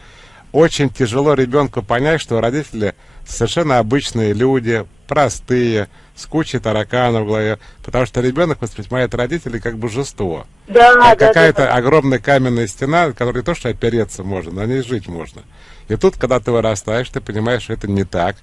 Очень тяжело ребенку понять, что родители совершенно обычные люди, простые, с кучей тараканов в голове, потому что ребенок воспринимает родителей как божество. Да, как да, какая-то да. огромная каменная стена, которой не то, что опереться можно, на ней жить можно. И тут, когда ты вырастаешь, ты понимаешь, что это не так.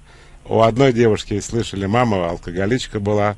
У одной девушки, слышали, мама алкоголичка была,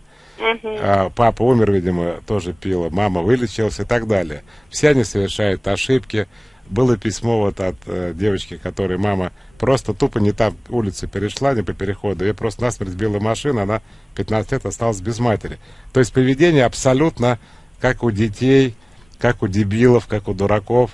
А, папа умер, видимо, тоже пила, мама вылечилась и так далее. Все они совершают ошибки. было письмо вот от э, девочки, которой мама просто тупо не там улицу перешла, не по переходу, ее просто насмерть сбила машина, она 15 лет осталась без матери. То есть поведение абсолютно как у детей, как у дебилов, как у дураков,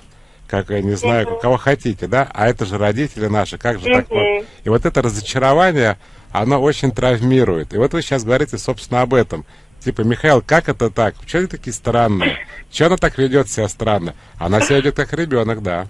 как, я не знаю, uh-huh. кого хотите, да? А это же родители наши, как же так вот? И вот это разочарование, оно очень травмирует. И вот вы сейчас говорите, собственно, об этом. Типа, Михаил, как это так? Почему они такие странные? Чего она так ведет себя странно? Она себя ведет как ребенок, да.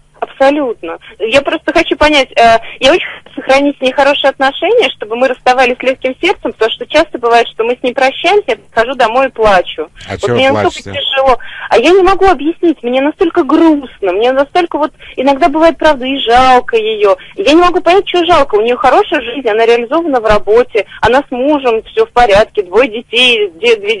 Абсолютно. Я просто хочу понять, э, я очень хочу сохранить с ней хорошие отношения, чтобы мы расставались с легким сердцем, потому что часто бывает, что мы с ней прощаемся, я прихожу домой и плачу. А вот чего мне плачете? настолько тяжело. А я не могу объяснить, мне настолько грустно, мне настолько вот, иногда бывает, правда, и жалко ее. Я не могу понять, что жалко. У нее хорошая жизнь, она реализована в работе, она с мужем, все в порядке, двое детей, две, две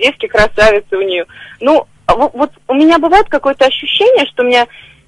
девки красавицы у нее. Ну, а вот, вот у меня бывает какое-то ощущение, что у меня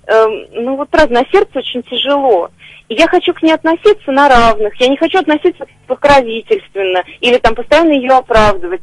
ну вот правда, на сердце очень тяжело. И я хочу к ней относиться на равных. Я не хочу относиться покровительственно или там постоянно ее оправдывать.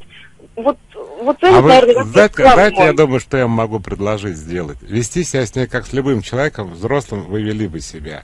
Вот, вот это, а вы, наверное, знаете, знаете, я думаю, что я могу предложить сделать? Вести себя с ней как с любым человеком, взрослым вы вели бы себя.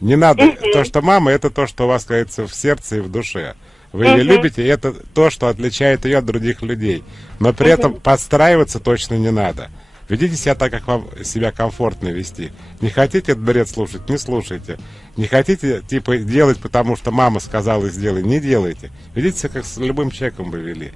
Не надо, Мгм. то, что мама, это то, что у вас, кажется, в сердце и в душе. Вы ее Мгм. любите, и это то, что отличает ее от других людей. Но при этом подстраиваться точно не надо. Ведите себя так, как вам себя комфортно вести. Не хотите этот бред слушать, не слушайте. Не хотите, типа, делать, потому что мама сказала сделай, не делайте. Ведите себя, как с любым человеком бы вели.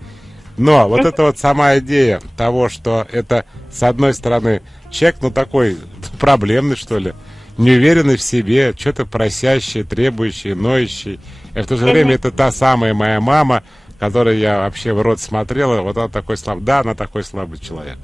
Но вот эта вот сама идея того, что это, с одной стороны, человек, ну, такой проблемный, что ли, неуверенный в себе, что-то просящий, требующий, ноющий. И в то же время это та самая моя мама, которой я вообще в рот смотрела, вот она такой слабый. Да, она такой слабый человек.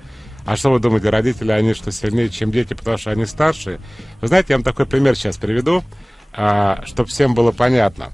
А что вы думаете, родители, они что, сильнее, чем дети, потому что они старшие? Вы знаете, я вам такой пример сейчас приведу, чтобы всем было понятно,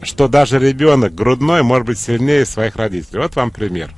что даже ребенок грудной может быть сильнее своих родителей. Вот вам пример.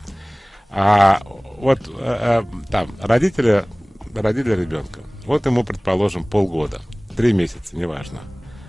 А, вот а, а, там родители родили ребенка. Вот ему, предположим, полгода, три месяца, неважно.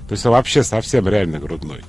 То есть он вообще совсем реально грудной.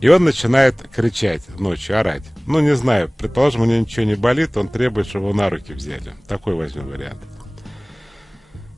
И он начинает кричать ночью, орать. Ну, не знаю, предположим, у него ничего не болит, он требует, чтобы его на руки взяли. Такой возьмем вариант.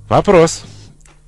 Вопрос.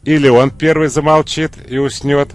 Или он первый замолчит и уснет,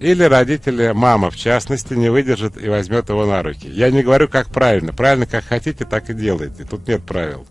или родители, мама в частности, не выдержит и возьмет его на руки. Я не говорю, как правильно. Правильно, как хотите, так и делайте. Тут нет правил.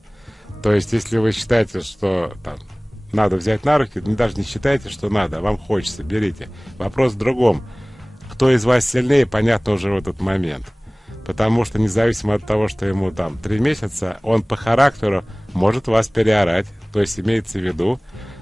То есть, если вы считаете, что там, надо взять на руки, даже не считайте, что надо, а вам хочется, берите. Вопрос в другом. Кто из вас сильнее, понятно уже в этот момент. Потому что независимо от того, что ему там три месяца, он по характеру может вас переорать. То есть имеется в виду,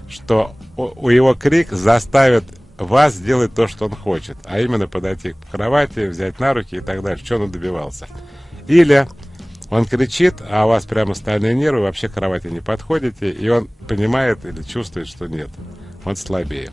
что у его крик заставит вас сделать то, что он хочет. А именно подойти к кровати, взять на руки и так далее. Что он добивался. Или он кричит, а у вас прямо стальные нервы, вообще к кровати не подходите, и он понимает или чувствует, что нет, он слабее.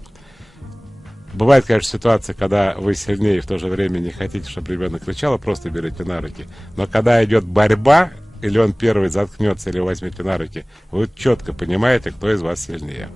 Бывает, конечно, ситуация, когда вы сильнее и в то же время не хотите, чтобы ребенок кричал, а просто берете на руки. Но когда идет борьба, или он первый заткнется, или возьмете на руки, вы четко понимаете, кто из вас сильнее.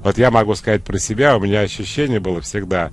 Вот я могу сказать про себя, у меня ощущение было всегда,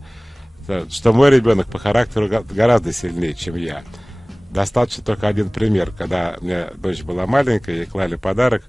что мой ребенок по характеру гораздо сильнее, чем я. Достаточно только один пример, когда у меня дочь была маленькая, ей клали подарок,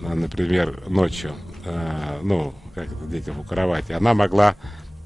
например, ночью, э, ну, как это детям у кровати, она могла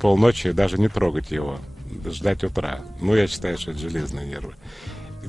полночи даже не трогать его, ждать утра. Ну, я считаю, что это железные нервы.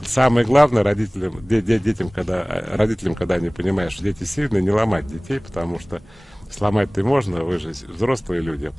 Самое главное родителям, детям, когда, родителям, когда они понимают, что дети сильные, не ломать детей, потому что сломать-то можно, вы же взрослые люди.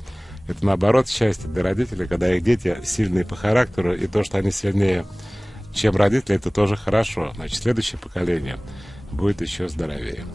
Это наоборот счастье для родителей, когда их дети сильные по характеру, и то, что они сильнее, чем родители, это тоже хорошо. Значит, следующее поколение будет еще здоровее.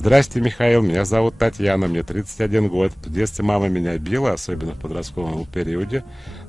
Здрасте, Михаил, меня зовут Татьяна, мне 31 год. В детстве мама меня била, особенно в подростковом периоде.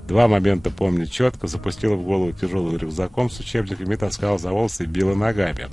Два момента помню четко. Запустила в голову тяжелым рюкзаком с учебниками, таскала за волосы и била ногами.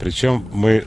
Причем мы,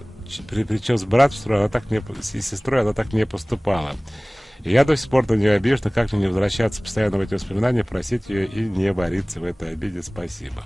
причем с братом она так не, и сестрой она так не поступала. И я до сих пор на нее обижена, как мне не возвращаться постоянно в эти воспоминания, просить ее и не вариться в этой обиде. Спасибо.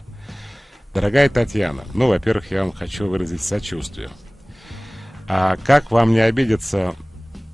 Дорогая Татьяна, ну, во-первых, я вам хочу выразить сочувствие. А как вам не обидеться,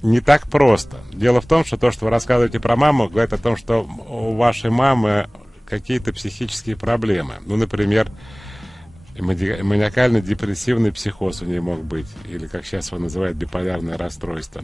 не так просто. Дело в том, что то, что вы рассказываете про маму, говорит о том, что у вашей мамы какие-то психические проблемы. Ну, например, маниакально-депрессивный психоз у нее мог быть, или, как сейчас его называют, биполярное расстройство.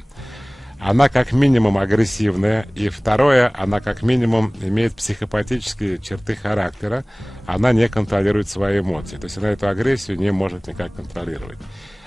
она как минимум агрессивная, и второе, она как минимум имеет психопатические черты характера, она не контролирует свои эмоции, то есть она эту агрессию не может никак контролировать.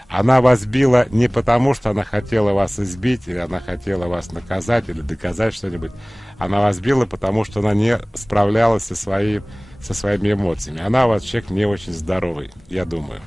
Она вас била не потому, что она хотела вас избить, или она хотела вас наказать, или доказать что-нибудь. Она вас била, потому что она не справлялась со, своей, со своими эмоциями. Она у вас человек не очень здоровый, я думаю.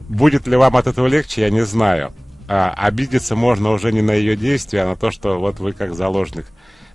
Будет ли вам от этого легче, я не знаю. А, обидеться можно уже не на ее действия, а на то, что вот вы как заложник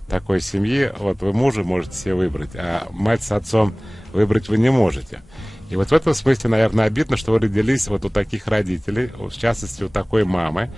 такой семьи, вот вы мужа можете себе выбрать, а мать с отцом выбрать вы не можете. И вот в этом смысле, наверное, обидно, что вы родились вот у таких родителей, в частности, у такой мамы,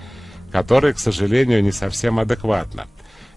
которая, к сожалению, не совсем адекватна.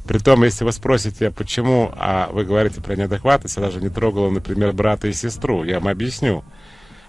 Притом, если вы спросите, почему а вы говорите про неадекватность, я даже не трогала, например, брата и сестру, я вам объясню.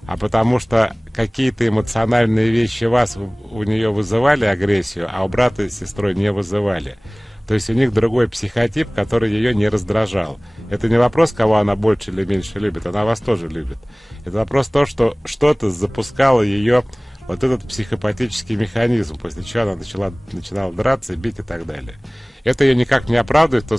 А потому что какие-то эмоциональные вещи вас у нее вызывали агрессию, а у брата и сестрой не вызывали. То есть у них другой психотип, который ее не раздражал. Это не вопрос, кого она больше или меньше любит, она вас тоже любит. Это вопрос то, что что-то запускало ее вот этот психопатический механизм, после чего она начала, начинала драться, бить и так далее. Это ее никак не оправдывает в том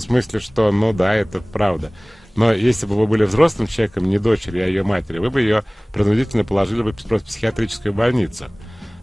смысле, что, ну да, это правда. Но если бы вы были взрослым человеком, не дочерью, а ее матери, вы бы ее принудительно положили бы в психиатрическую больницу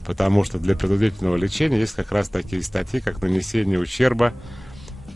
потому что для принудительного лечения есть как раз такие статьи, как нанесение ущерба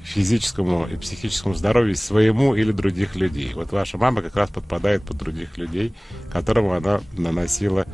физическому и психическому здоровью своему или других людей. Вот ваша мама как раз подпадает под других людей, которым она наносила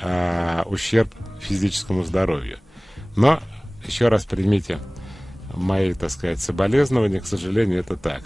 э, ущерб физическому здоровью. Но еще раз примите мои, так сказать, соболезнования, к сожалению, это так.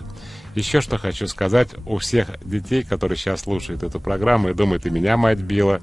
Еще что хочу сказать, у всех детей, которые сейчас слушают эту программу и думают, и меня мать била,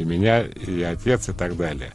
и меня, и отец, и так далее.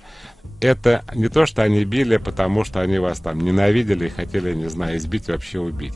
Это не то, что они били, потому что они вас там ненавидели и хотели, не знаю, избить, вообще убить.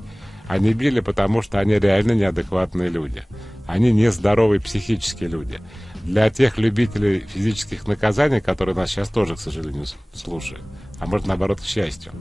Они били, потому что они реально неадекватные люди. Они нездоровые психические люди. Для тех любителей физических наказаний, которые нас сейчас тоже, к сожалению, слушают, а может, наоборот, к счастью,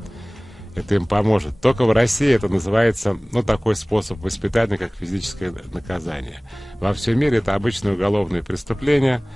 это им поможет. Только в России это называется, ну, такой способ воспитания, как физическое наказание. Во всем мире это обычное уголовное преступление –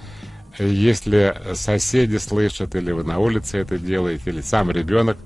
если соседи слышат, или вы на улице это делаете, или сам ребенок,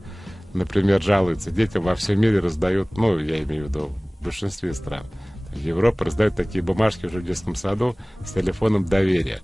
например, жалуется, детям во всем мире раздают, ну, я имею в виду в большинстве стран, в Европе раздают такие бумажки уже в детском саду с телефоном доверия.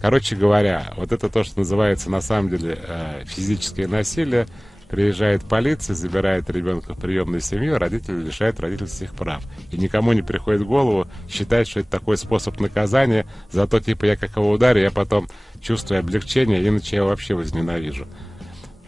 Короче говоря, вот это то, что называется на самом деле э, физическое насилие, Приезжает полиция, забирает ребенка в приемную семью, родители лишают родительских прав. И никому не приходит в голову считать, что это такой способ наказания, зато типа я как его ударю, я потом чувствую облегчение, иначе я вообще возненавижу.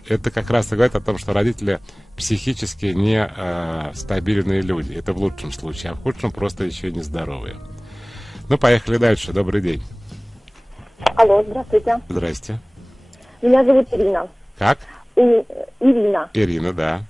Это как раз и говорит о том, что родители психически не э, стабильные люди. Это в лучшем случае, а в худшем просто еще и нездоровые. Ну, поехали дальше. Добрый день. Алло, здравствуйте. Здрасте. Меня зовут Ирина. Как? И, Ирина. Ирина, да.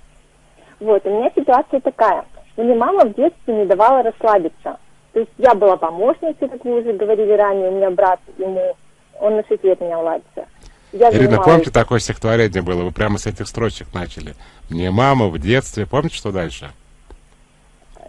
Вот, у меня ситуация такая. Мне мама в детстве не давала расслабиться. То есть я была помощницей, как вы уже говорили ранее, у меня брат, ему, он на 6 лет меня младше. Я Ирина, занималась... помните, такое стихотворение было? Вы прямо с этих строчек начали. Мне мама в детстве, помните, что дальше?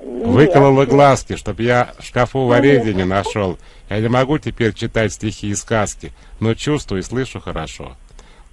Нет. Выколола глазки, чтоб я в шкафу варенье не нашел. Я не могу теперь читать стихи и сказки, но чувствую и слышу хорошо.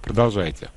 Продолжайте.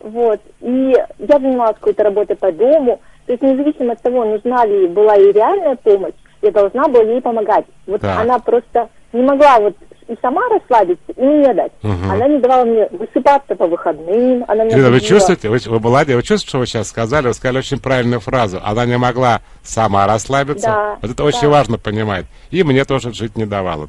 Вот. И я занималась какой-то работой по дому. То есть независимо от того, нужна ли была ей реальная помощь, я должна была ей помогать. Вот Так. она просто не могла вот и сама расслабиться, и мне дать. Мгм. Она не давала мне высыпаться по выходным. Она меня Ирина, вы чувствуете, вы, вы молодец, вы чувствуете, что вы сейчас сказали? Вы сказали очень правильную фразу. Она не могла сама расслабиться. Да, вот это очень да. важно понимать. И мне тоже жить не давала.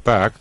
Так.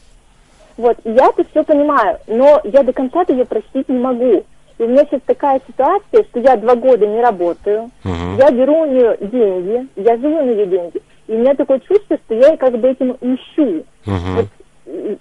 Вот, я это все понимаю, но я до конца ее простить не могу. И у меня сейчас такая ситуация, что я два года не работаю, Мгм. я беру у нее деньги, я живу на ее деньги, и у меня такое чувство, что я ей как бы этим ищу, Мгм. вот,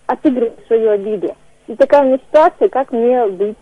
отыгрываю свою обиду. И такая у меня ситуация, как мне быть,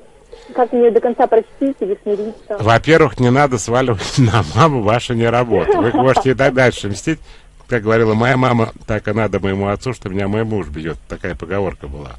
как мне до конца простить или смириться. Во-первых, не надо сваливать на маму вашу неработу. Вы можете и так дальше мстить. Как говорила моя мама, так и надо моему отцу, что меня мой муж бьет. Такая поговорка была.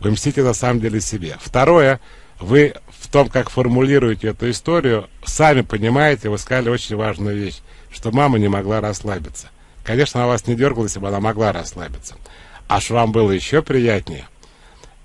Вы мстите на самом деле себе. Второе, вы в том, как формулируете эту историю, сами понимаете, вы сказали очень важную вещь, что мама не могла расслабиться. Конечно, она вас не дергала, если бы она могла расслабиться. А что вам было еще приятнее,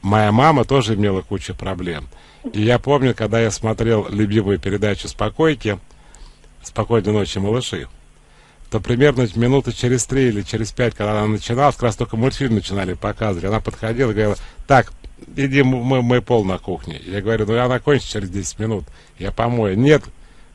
моя мама тоже имела кучу проблем. И я помню, когда я смотрел любимую передачу «Спокойки», «Спокойной ночи, малыши», то примерно минуты через три или через пять, когда она начиналась, как раз только мультфильм начинали показывать, она подходила и говорила, так, иди мы, мой пол на кухне. Я говорю, ну она кончится через 10 минут, я помою. Нет,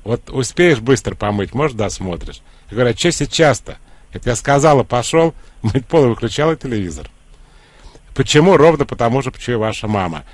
вот успеешь быстро помыть, может, досмотришь. Я говорю, а что сейчас-то? Это я сказала, пошел, мыть пол и выключала телевизор. Почему? Ровно потому же, почему и ваша мама.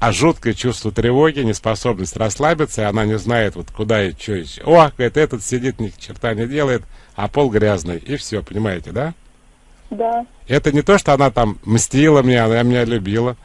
А жуткое чувство тревоги, неспособность расслабиться, и она не знает, вот куда и что еще. О, говорит, этот сидит, ни черта не делает, а пол грязный. И все, понимаете, да? Да. Это не то, что она там мстила мне, она меня любила.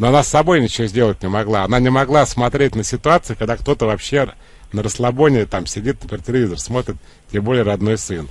Но она с собой ничего сделать не могла. Она не могла смотреть на ситуацию, когда кто-то вообще на расслабоне там сидит, например, телевизор смотрит, тем более родной сын.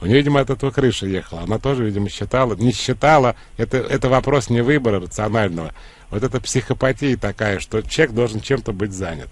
У нее, видимо, от этого крыша ехала. Она тоже, видимо, считала, не считала. Это, это вопрос не выбора рационального. Вот это психопатия такая, что человек должен чем-то быть занят.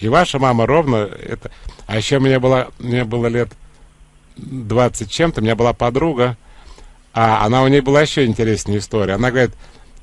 И ваша мама ровно это... А еще мне было, мне было лет 20 чем-то, у меня была подруга, а она у нее была еще интереснее история. Она говорит,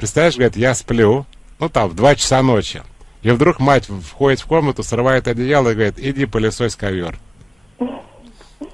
представляешь, говорит, я сплю, ну там, в 2 часа ночи. И вдруг мать входит в комнату, срывает одеяло и говорит, иди пылесось ковер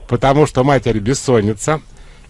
потому что матери бессонница,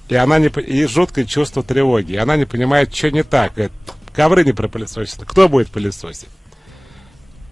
и она не и жуткое чувство тревоги, и она не понимает, что не так. Говорит, ковры не пропылесосят, кто будет пылесосить?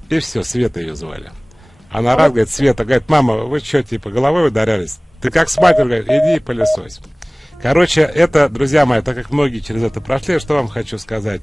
И все, Света ее звали. Она раз говорит, Света, говорит, мама, вы что, типа, головой ударялись? Ты как с матерью, говорит, иди пылесось. Короче, это, друзья мои, так как многие через это прошли, что вам хочу сказать?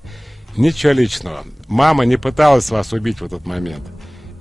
Ничего личного. Мама не пыталась вас убить в этот момент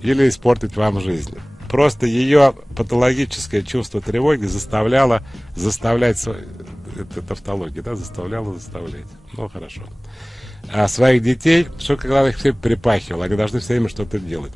или испортить вам жизнь. Просто ее патологическое чувство тревоги заставляло заставлять... Это тавтология, да? Заставляло заставлять. Ну, хорошо. А своих детей, что когда их все припахивало, они должны все время что-то делать.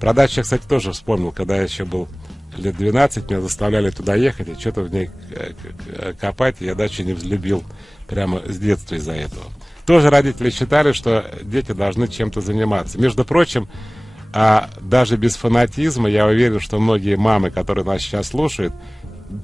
Про дачу я, кстати, тоже вспомнил, когда я еще был лет 12, меня заставляли туда ехать, и что-то в ней э, э, копать, я дачу не взлюбил прямо с детства из-за этого. Тоже родители считали, что дети должны чем-то заниматься. Между прочим, а даже без фанатизма, я уверен, что многие мамы, которые нас сейчас слушают,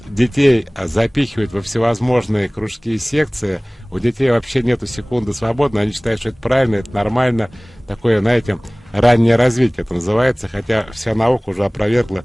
детей запихивают во всевозможные кружки и секции. У детей вообще нету секунды свободны. Они считают, что это правильно, это нормально. Такое, знаете, раннее развитие это называется. Хотя вся наука уже опровергла,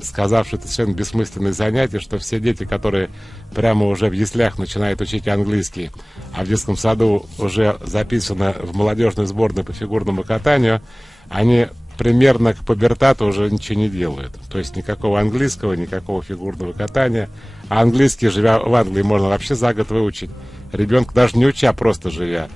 сказав, что это совершенно бессмысленное занятие, что все дети, которые прямо уже в яслях начинают учить английский, а в детском саду уже записаны в молодежной сборной по фигурному катанию, они примерно к пубертату уже ничего не делают. То есть никакого английского, никакого фигурного катания. А английский, живя в Англии, можно вообще за год выучить. Ребенка даже не уча, просто живя.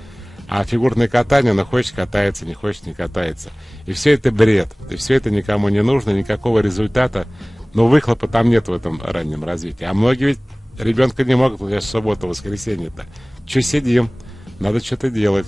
А фигурное катание, ну, хочешь катается, не хочешь не катается. И все это бред. И все это никому не нужно, никакого результата. Но выхлопа там нет в этом раннем развитии. А многие ведь ребенка не могут, я суббота, воскресенье-то. Че сидим? Надо что-то делать.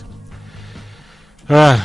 А,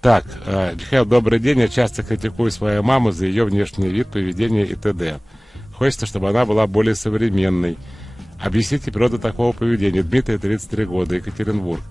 так, э, Михаил, добрый день. Я часто критикую свою маму за ее внешний вид, поведение и т.д. Хочется, чтобы она была более современной. Объясните природу такого поведения. Дмитрий, 33 года, Екатеринбург.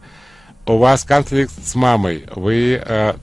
У вас конфликт с мамой. Вы, э,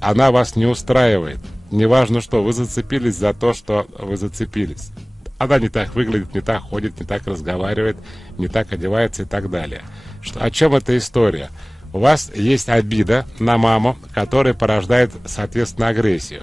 она вас не устраивает. Неважно что, вы зацепились за то, что вы зацепились. Она не так выглядит, не так ходит, не так разговаривает, не так одевается и так далее. Что, о чем эта история? у вас есть обида на маму, которая порождает, соответственно, агрессию.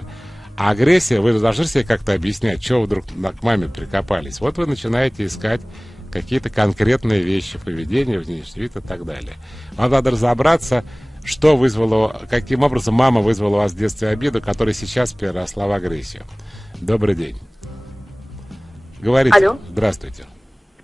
А агрессия, вы должны себе как-то объяснять, что вдруг к маме прикопались. Вот вы начинаете искать какие-то конкретные вещи, поведение, внешний вид и так далее. Вам надо разобраться, что вызвало, каким образом мама вызвала у вас в детстве обиду, которая сейчас переросла в агрессию. Добрый день. Говорите. Алло. Здравствуйте.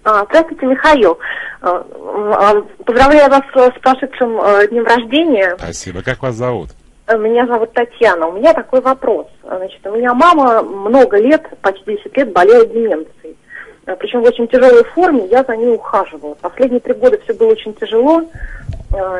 А, здравствуйте, Михаил. А, а, поздравляю вас с прошедшим э, днем рождения. Спасибо. Как вас зовут? Э, меня зовут Татьяна. У меня такой вопрос. Значит, у меня мама много лет, почти 10 лет, болеет деменцией. Причем в очень тяжелой форме, я за ней ухаживала. Последние три года все было очень тяжело,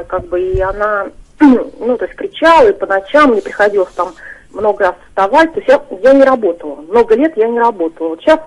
как бы, и она, ну, то есть кричала, и по ночам мне приходилось там много раз вставать. То есть я, я не работала. Много лет я не работала. Вот сейчас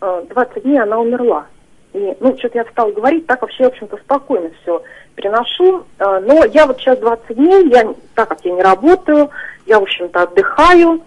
20 дней она умерла. И, ну, что-то я стала говорить, так вообще, в общем-то, спокойно все переношу. А, но я вот сейчас 20 дней, я, так как я не работаю, я, в общем-то, отдыхаю.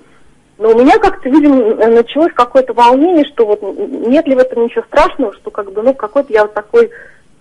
Но у меня как-то, видимо, началось какое-то волнение, что вот нет ли в этом ничего страшного, что как бы, ну, какой-то я вот такой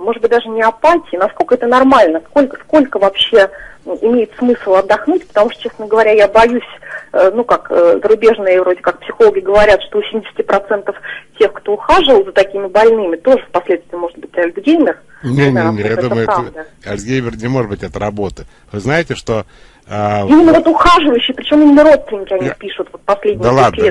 может быть, даже не апатии, насколько это нормально, сколько, сколько вообще ну, имеет смысл отдохнуть, потому что, честно говоря, я боюсь, э, ну, как э, зарубежные вроде как психологи говорят, что у 70% тех, кто ухаживал за такими больными, тоже впоследствии может быть Альцгеймер. Не-не-не, я думаю, это, Альцгеймер не может быть от работы. Вы знаете, что а, именно вот ухаживающие, причем именно родственники они я... пишут вот последние Да ладно,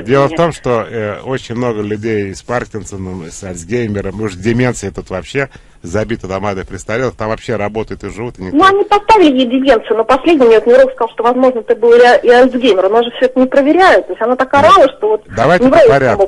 дело в том, что э, очень много людей с Паркинсоном, с Альцгеймером, уж деменция тут вообще забита домами престарелых, там вообще работают и живут. И никто... Ну, они поставили ей деменцию, но последний мне невролог сказал, что, возможно, это был и Альцгеймер, но же все это не проверяют, то есть она так орала, что вот... Давайте по порядку,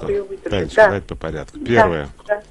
Танечка, да. давайте по порядку. Первое. Да,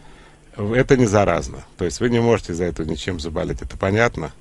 да. Это не заразно, то есть вы не можете за это ничем заболеть, это понятно?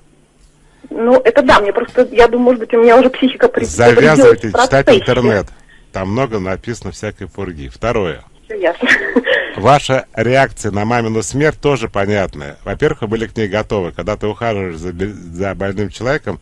Ну, это да, мне просто, я думаю, может быть, у меня уже психика... При... Завязывайте читать интернет. Там много написано всякой пурги. Второе. Все ясно. Ваша реакция на мамину смерть тоже понятная. Во-первых, вы были к ней готовы. Когда ты ухаживаешь за, за больным человеком,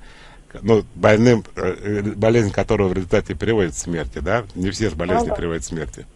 ну, больным, э, болезнь которого в результате приводит к смерти, да? Не все болезни ну, да. приводят к смерти.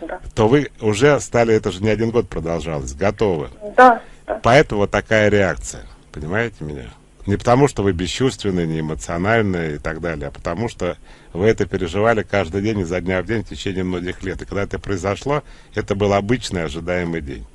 Да. То вы уже стали, это же не один год продолжалось, готовы. Да. да. Поэтому вот такая реакция. Понимаете меня? Не потому, что вы бесчувственные, не эмоциональные и так далее, а потому что вы это переживали каждый день изо дня в день в течение многих лет. И когда это произошло, это был обычный ожидаемый день.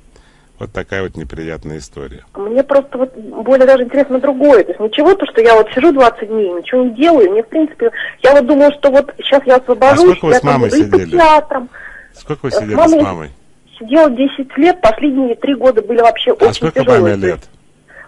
Вот такая вот неприятная история. Мне просто вот более даже интересно другое. То есть ничего, то, что я вот сижу 20 дней, ничего не делаю. Мне, в принципе, я вот думаю, что вот сейчас я освобожусь. А сколько вы с мамой сидели? Театром. Сколько вы сидели с мамой? С мамой? Сидела 10 лет, последние три года были вообще а очень сколько тяжелые. маме лет?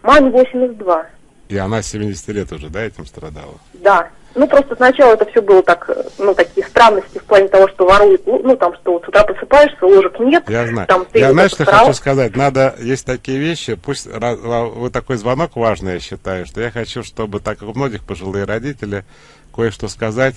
Маме 82. И она 70 лет уже, да, этим страдала? Да. Ну, просто сначала это все было так, ну, такие странности в плане того, что воруют, ну, там, что вот с утра просыпаешься, ложек нет. Я знаю. Там, ты я, знаю, что хочу сказать. Надо, есть такие вещи, пусть, вы такой звонок важный, я считаю, что я хочу, чтобы, так как у многих пожилые родители, кое-что сказать.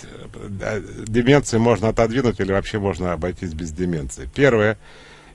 Деменции можно отодвинуть или вообще можно обойтись без деменции. Первое,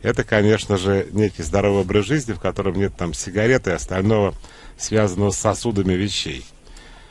это, конечно же, некий здоровый образ жизни, в котором нет там сигареты и остального связанного с сосудами вещей.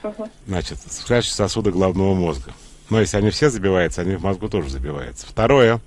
Угу. Значит, спрячь сосуды головного мозга. Но если они все забиваются, они в мозгу тоже забиваются. Второе.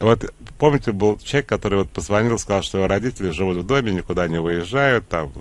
Вот помните, был человек, который вот позвонил, сказал, что его родители живут в доме, никуда не выезжают, там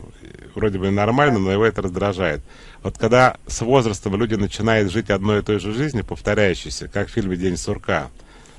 вроде бы нормально, но его это раздражает. Вот когда с возрастом люди начинают жить одной и той же жизнью, повторяющейся, как в фильме «День сурка»,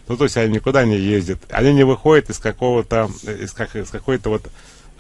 ну, то есть они никуда не ездят, они не выходят из какого-то, из, как, из какой-то вот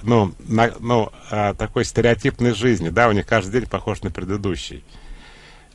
ну, на, ну а, такой стереотипной жизни, да, у них каждый день похож на предыдущий.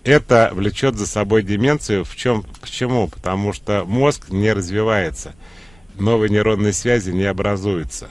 Это влечет за собой деменцию. В чем, почему? Потому что мозг не развивается, новые нейронные связи не образуются.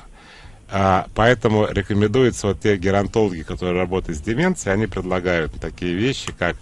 А, поэтому рекомендуется вот те геронтологи, которые работают с деменцией, они предлагают такие вещи, как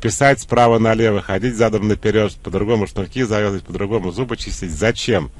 писать справа налево, ходить задом наперед, по-другому шнурки завязывать, по-другому зубы чистить. Зачем?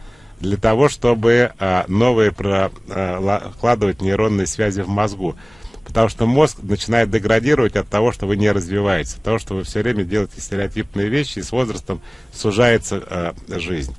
для того, чтобы а, новые прокладывать а, нейронные связи в мозгу. Потому что мозг начинает деградировать от того, что вы не развиваетесь, от того, что вы все время делаете стереотипные вещи, и с возрастом сужается а, жизнь.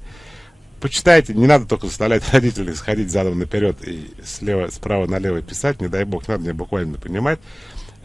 Почитайте, не надо только заставлять родителей сходить задом наперед и слева, справа налево писать, не дай бог, надо мне буквально понимать.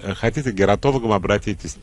Э, хотите, к гератологам обратитесь.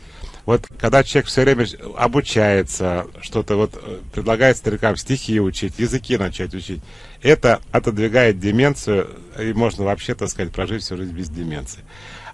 Вот когда человек все время обучается, что-то вот э, предлагает старикам стихи учить, языки начать учить, это отодвигает деменцию, и можно вообще, так сказать, прожить всю жизнь без деменции.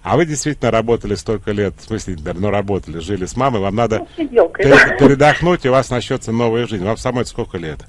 А вы действительно работали столько лет, в смысле, давно работали, жили с мамой, вам надо ну, передохнуть, и у вас начнется новая жизнь. Вам самой сколько лет?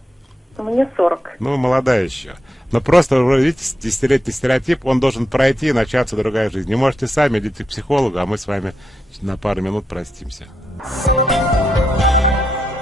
Мне 40. Ну, молодая еще. Но просто, видите, десятилетний стереотип, он должен пройти и начаться другая жизнь. Не можете сами, идите к психологу, а мы с вами на пару минут простимся.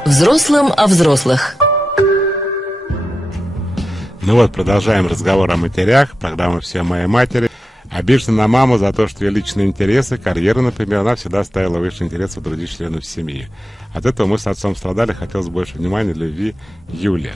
Взрослым о взрослых. Ну вот, продолжаем разговор о матерях. Программа «Все моей матери». Обижена на маму за то, что ее личные интересы, карьера, например, она всегда ставила выше интересов других членов семьи. От этого мы с отцом страдали, хотелось больше внимания, любви. Юлия.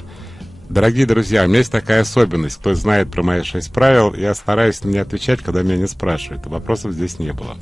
Дорогие друзья, у меня есть такая особенность. Кто знает про мои шесть правил, я стараюсь не отвечать, когда меня не спрашивают. Вопросов здесь не было.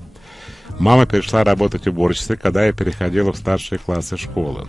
Мама перешла работать уборщицей, когда я переходила в старшие классы школы.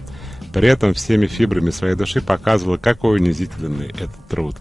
При этом всеми фибрами своей души показывала, какой унизительный этот труд.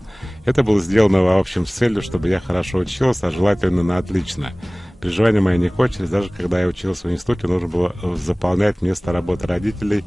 Это было сделано, в общем, с целью, чтобы я хорошо училась, а желательно на отлично. Переживания мои не кончились, даже когда я училась в институте, нужно было заполнять место работы родителей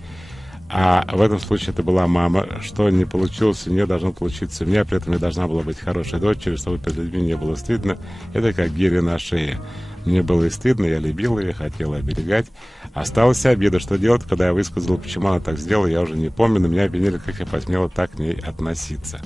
А в этом случае это была мама. Что не получилось у нее, должно получиться у меня. При этом я должна была быть хорошей дочерью, чтобы перед людьми не было стыдно. Это как гири на шее. Мне было и стыдно, я любила ее, хотела оберегать. Осталась обида, что делать, когда я высказал, почему она так сделала, я уже не помню, но меня обвинили, как я посмела так к ней относиться.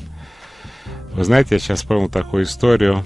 Вы знаете, я сейчас вспомнил такую историю.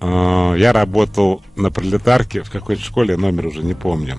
А, я работал на пролетарке в какой-то школе, номер уже не помню.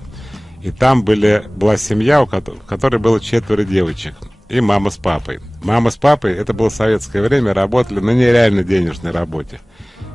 И там были, была семья, у которой, в которой было четверо девочек. И мама с папой. Мама с папой, это было советское время, работали на нереально денежной работе.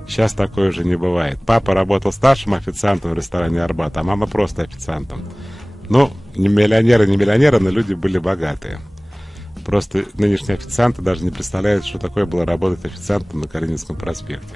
Сейчас такое уже не бывает. Папа работал старшим официантом в ресторане Арбат, а мама просто официантом. Ну, не миллионеры, не миллионеры, но люди были богатые. Просто нынешние официанты даже не представляют, что такое было работать официантом на Калининском проспекте.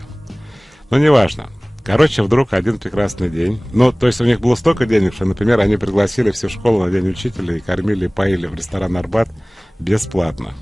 Но неважно. Короче, вдруг один прекрасный день. Ну, то есть у них было столько денег, что, например, они пригласили всю школу на день учителя и кормили и поили в ресторан Арбат бесплатно.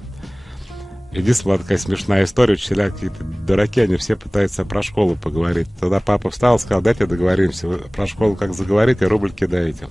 Единственная такая смешная история, учителя какие-то дураки, они все пытаются про школу поговорить. Тогда папа встал сказал, дайте договоримся, вы про школу как заговорите, рубль кидаете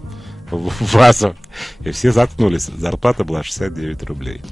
в вазу. И все заткнулись. Зарплата была 69 рублей.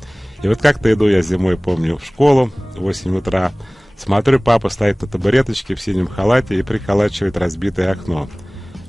И вот как-то иду я зимой, помню, в школу в 8 утра. Смотрю, папа стоит на табуреточке в синем халате и приколачивает разбитое окно.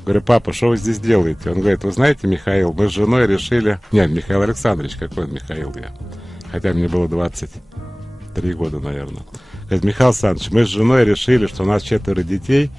Говорю, папа, что вы здесь делаете? Он говорит, вы знаете, Михаил, мы с женой решили... Нет, Михаил Александрович, какой он Михаил я? Хотя мне было 23 года, наверное. Говорит, Михаил Александрович, мы с женой решили, что у нас четверо детей,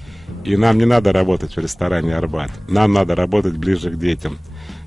и нам не надо работать в ресторане «Арбат». Нам надо работать ближе к детям.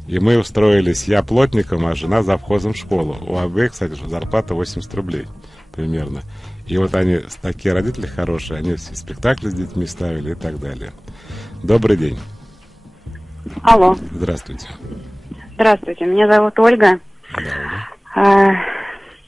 И мы устроились, я плотником, а жена завхозом в школу. У обоих, кстати, зарплата 80 рублей примерно. И вот они, такие родители хорошие, они все спектакли с детьми ставили и так далее. Добрый день. Алло. Здравствуйте. Здравствуйте, меня зовут Ольга. Да, А,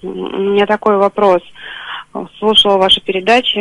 у меня такой вопрос. Слушала ваши передачи,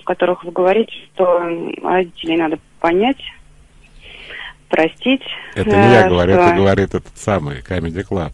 в которых вы говорите, что родителей надо понять, простить. Это не я э, говорю, что- это говорит этот самый Comedy Club.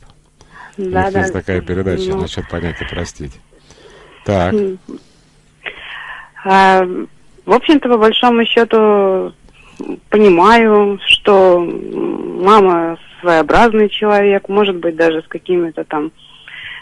У них Да, да. есть такая передача Ну. насчет понять и простить. Так, М. А, в общем-то, по большому счету, понимаю, что мама своеобразный человек, может быть, даже с какими-то там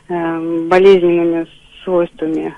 э, болезненными свойствами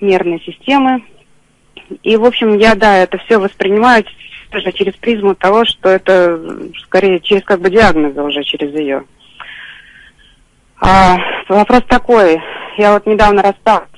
нервной системы. И, в общем, я, да, это все воспринимаю даже через призму того, что это скорее через как бы диагнозы уже, через ее. А, вопрос такой. Я вот недавно рассталась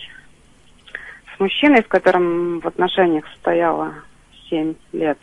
с мужчиной, с которым в отношениях состояла 7 лет.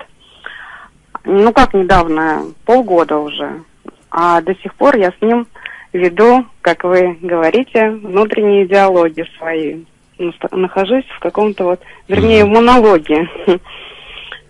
Ну, как недавно, полгода уже. А до сих пор я с ним веду, как вы говорите, внутренние диалоги свои. Ну, Нахожусь в каком-то вот, вернее, в монологе.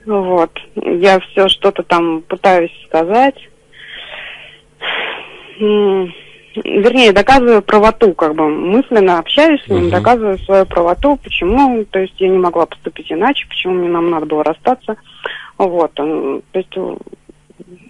Вот. Я все что-то там пытаюсь сказать. Вернее, доказываю правоту, как бы мысленно общаюсь с ним, Мгм. доказываю свою правоту, почему, то есть я не могла поступить иначе, почему мне нам надо было расстаться. Вот. м, То есть э,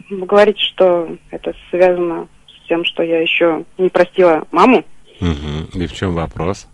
вы говорите, что это связано с тем, что я еще не простила маму. Мгм. и в чем вопрос?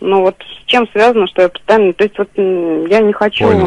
Ну вот с чем связано, что я постоянно, то есть вот я не хочу Понял.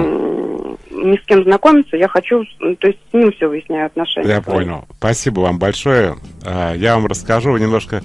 Ни с кем знакомиться, я хочу, м, то есть с ним все выясняю отношения. Я понял. Спасибо вам большое. А, Я вам расскажу, вы немножко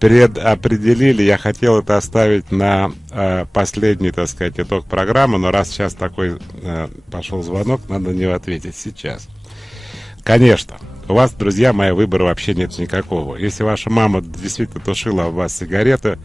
предопределили, я хотел это оставить на э, последний, так сказать, итог программы, но раз сейчас такой э, пошел звонок, надо на него ответить сейчас. Конечно, у вас, друзья мои, выбора вообще нет никакого. Если ваша мама действительно тушила в вас сигареты,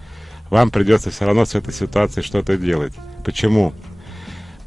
вам придется все равно с этой ситуацией что-то делать. Почему?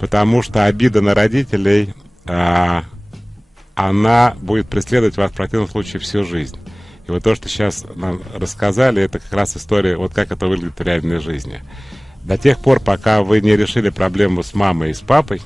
Потому что обида на родителей, а, она будет преследовать вас в противном случае всю жизнь. И вот то, что сейчас нам рассказали, это как раз история, вот как это выглядит в реальной жизни. До тех пор, пока вы не решили проблему с мамой и с папой,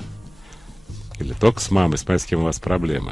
или только с мамой, смотря с кем у вас проблемы,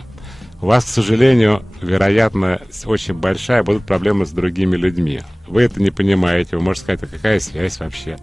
у вас, к сожалению, вероятно, очень большая будут проблемы с другими людьми. Вы это не понимаете, вы можете сказать, а какая связь вообще?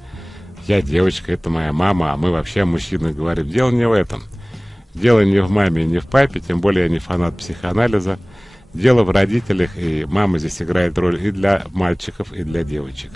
Я девочка, это моя мама, а мы вообще мужчины говорим. Дело не в этом. Дело не в маме, не в папе, тем более я не фанат психоанализа. Дело в родителях, и мама здесь играет роль и для мальчиков, и для девочек.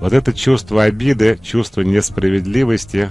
Вот это чувство обиды, чувство несправедливости,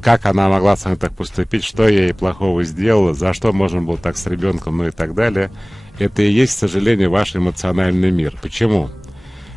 как она могла со мной так поступить, что я ей плохого сделала, за что можно было так с ребенком, ну и так далее. Это и есть, к сожалению, ваш эмоциональный мир. Почему?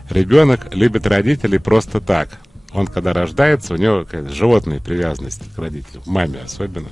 Ребенок любит родителей просто так. Он, когда рождается, у него животная привязанность к родителям, к маме особенно.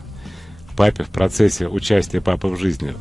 К папе в процессе участия папы в жизни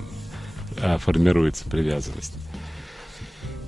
а, формируется привязанность.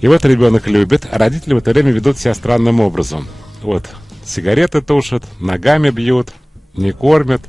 И вот ребенок любит, а родители в это время ведут себя странным образом. Вот, сигареты тушат, ногами бьют, не кормят,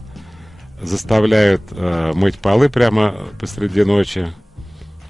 заставляют э, мыть полы прямо посреди ночи,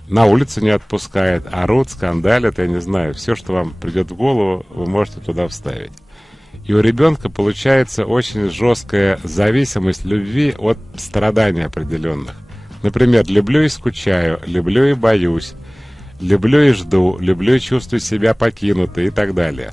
на улицу не отпускает, орут, скандалят, я не знаю, все, что вам придет в голову, вы можете туда вставить. И у ребенка получается очень жесткая зависимость любви от страданий определенных. Например, люблю и скучаю, люблю и боюсь, люблю и жду, люблю и чувствую себя покинутой и так далее.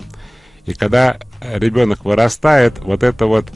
И когда ребенок вырастает, вот это вот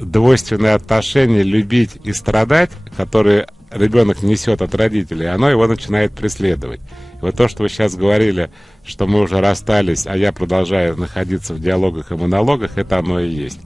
двойственное отношение любить и страдать, которое ребенок несет от родителей, оно его начинает преследовать. И вот то, что вы сейчас говорили, что мы уже расстались, а я продолжаю находиться в диалогах и монологах, это оно и есть.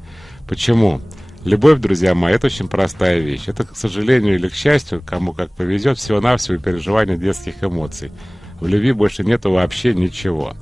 Почему? Любовь, друзья мои, это очень простая вещь. Это, к сожалению или к счастью, кому как повезет, всего-навсего переживание детских эмоций. В любви больше нету вообще ничего.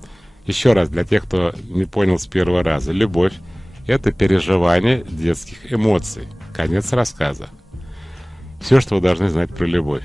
Еще раз, для тех, кто не понял с первого раза, любовь – это переживание детских эмоций. Конец рассказа все, что вы должны знать про любовь.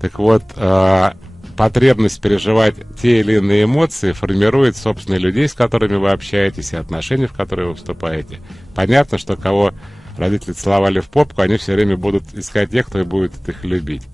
Так вот, э, потребность переживать те или иные эмоции формирует, собственно, людей, с которыми вы общаетесь, и отношения, в которые вы вступаете. Понятно, что кого родители целовали в попку, они все время будут искать тех, кто будет их любить.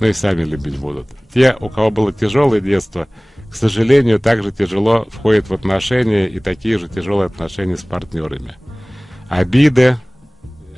Ну и сами любить будут. Те, у кого было тяжелое детство, к сожалению, также тяжело входят в отношения и такие же тяжелые отношения с партнерами. Обиды,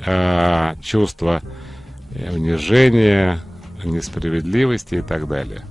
э, чувства унижения, несправедливости и так далее.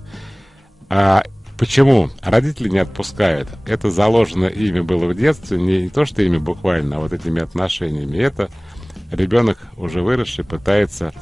А почему родители не отпускают? Это заложено ими было в детстве, не, не то что ими буквально, а вот этими отношениями. Это ребенок уже выросший пытается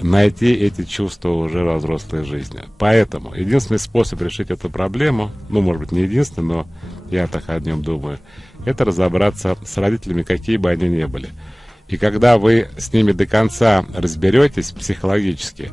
найти эти чувства уже во взрослой жизни. Поэтому единственный способ решить эту проблему, ну, может быть, не единственный, но я так о нем думаю, это разобраться с родителями, какие бы они ни были. И когда вы с ними до конца разберетесь психологически,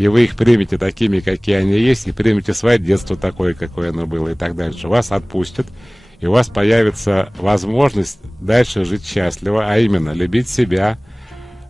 и вы их примете такими, какие они есть, и примете свое детство такое, какое оно было, и так дальше, вас отпустят, и у вас появится возможность дальше жить счастливо, а именно любить себя,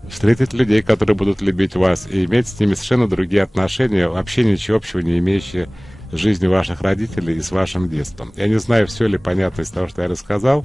встретить людей, которые будут любить вас, и иметь с ними совершенно другие отношения, вообще ничего общего не имеющие с жизнью ваших родителей и с вашим детством. Я не знаю, все ли понятно из того, что я рассказал,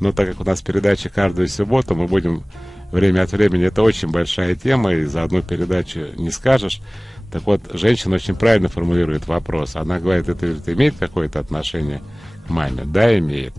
но так как у нас передача каждую субботу, мы будем время от времени, это очень большая тема, и за одну передачу не скажешь. Так вот, женщина очень правильно формулирует вопрос. Она говорит, это, это имеет какое-то отношение к маме? Да, имеет.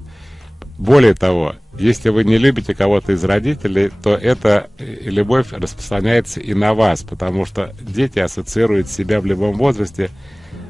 Более того, если вы не любите кого-то из родителей, то эта э, любовь распространяется и на вас, потому что дети ассоциируют себя в любом возрасте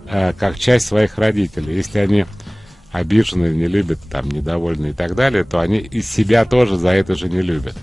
э, как часть своих родителей. Если они обижены, не любят, там, недовольны и так далее, то они и себя тоже за это же не любят.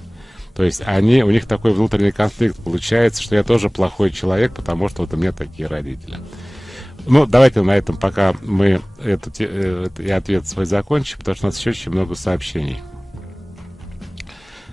То есть они, у них такой внутренний конфликт получается, что я тоже плохой человек, потому что вот у меня такие родители. Ну, давайте на этом пока мы этот, этот и ответ свой закончим, потому что у нас еще очень много сообщений.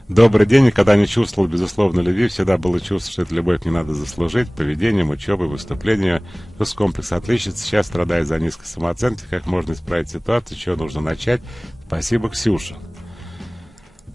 Добрый день. Никогда не чувствовал безусловно любви. Всегда было чувство, что эту любовь не надо заслужить. Поведением, учебой, выступлением. Плюс комплекс отличницы. Сейчас страдает за низкой самооценкой. Как можно исправить ситуацию? Чего нужно начать? Спасибо, Ксюша.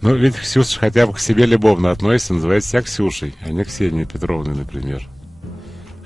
Ну, ведь Ксюша хотя бы к себе любовно относится, называет себя Ксюшей, а не Ксенией Петровной, например.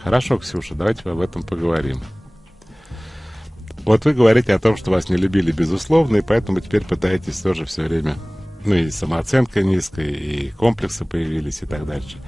Хорошо, Ксюша, давайте об этом поговорим. Вот вы говорите о том, что вас не любили безусловно, и поэтому теперь пытаетесь тоже все время ну и самооценка низкая, и комплексы появились и так дальше.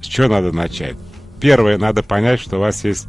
С чего надо начать? Первое, надо понять, что у вас есть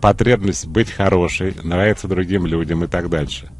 потребность быть хорошей, нравиться другим людям и так дальше.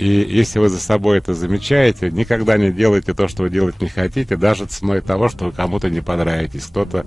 И если вы за собой это замечаете, никогда не делайте то, что вы делать не хотите, даже ценой того, что вы кому-то не понравитесь. Кто-то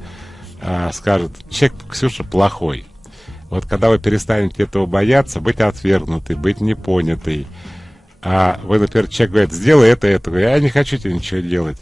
а, скажет, человек, Ксюша, плохой. Вот когда вы перестанете этого бояться, быть отвергнутой, быть непонятой, а вы, например, человек говорит, сделай это, это. Я не хочу тебе ничего делать.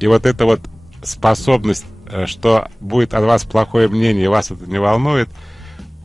И вот эта вот способность, э, что будет от вас плохое мнение, и вас это не волнует,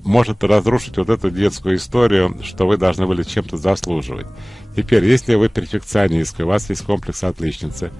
может разрушить вот эту детскую историю, что вы должны были чем-то заслуживать. Теперь, если вы перфекционистка, у вас есть комплекс отличницы,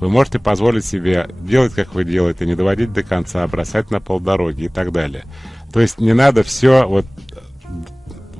вы можете позволить себе делать, как вы делаете, не доводить до конца, бросать на полдороги и так далее. То есть не надо все вот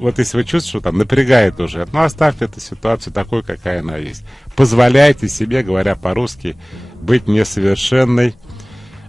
вот если вы чувствуете, что там напрягает уже, ну оставьте эту ситуацию такой, какая она есть. Позволяйте себе, говоря по-русски, быть несовершенной,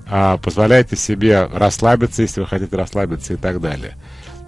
а, позволяйте себе расслабиться, если вы хотите расслабиться и так далее.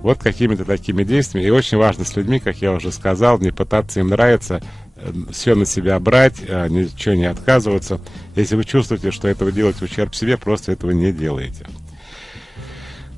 Вот какими-то такими действиями. И очень важно с людьми, как я уже сказал, не пытаться им нравиться, э, все на себя брать, а, ничего не отказываться. Если вы чувствуете, что этого делать в ущерб себе, просто этого не делаете.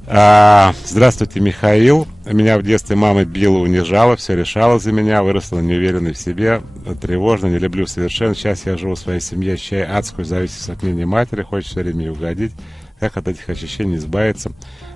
А, здравствуйте, Михаил. Меня в детстве мама била, унижала, все решала за меня, выросла неуверенной в себе, тревожно, не люблю совершенно. Сейчас я живу в своей семье, ощущаю адскую зависимость от мнения матери, хочет все время ей угодить. Как от этих ощущений избавиться?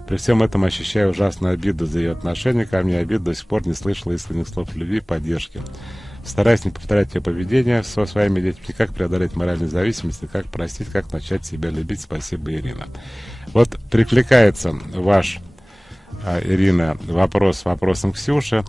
При всем этом ощущаю ужасную обиду за ее отношение ко мне, обиду до сих пор не слышала искренних слов любви и поддержки. Стараюсь не повторять ее поведение со своими детьми, как преодолеть моральную зависимость, как простить, как начать себя любить. Спасибо, Ирина. Вот прикликается ваш, а, Ирина, вопрос вопросом Ксюши.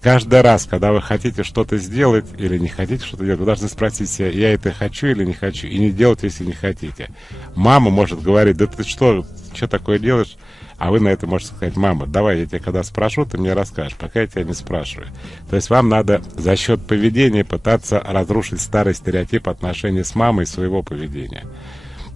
Каждый раз, когда вы хотите что-то сделать или не хотите что-то делать, вы должны спросить себя, я это хочу или не хочу, и не делать, если не хотите. Мама может говорить, да ты что, что такое делаешь? А вы на это можете сказать, мама, давай я тебя когда спрошу, ты мне расскажешь, пока я тебя не спрашиваю. То есть вам надо за счет поведения пытаться разрушить старый стереотип отношений с мамой своего поведения.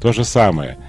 То же самое –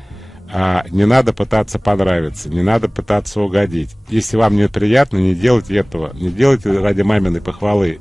а, не надо пытаться понравиться, не надо пытаться угодить. Если вам неприятно, не делайте этого. Не делайте ради маминой похвалы.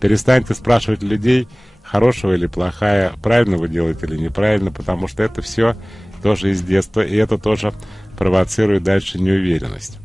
Перестаньте спрашивать людей, хорошего или плохая, правильно вы делаете или неправильно, потому что это все тоже из детства, и это тоже провоцирует дальше неуверенность.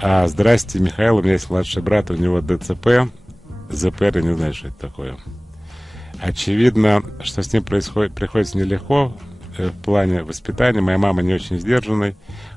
А, здрасте, Михаил, у меня есть младший брат, у него ДЦП. ЗП, я не знаю, что это такое. Очевидно, что с ним происходит, приходится нелегко, Э, в плане воспитания. Моя мама не очень сдержанной.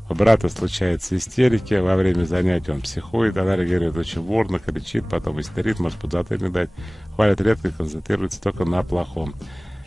У брата случаются истерики. Во время занятий он психует. Она реагирует очень бурно, кричит, потом истерит, может подзатыльник дать. Хвалит редко концентрируется только на плохом.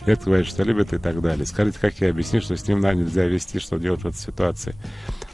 Редко говорит, что любит и так далее. Скажите, как я объясню, что с ним надо нельзя вести, что делать в этой ситуации?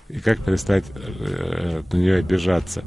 И как перестать э, на нее обижаться?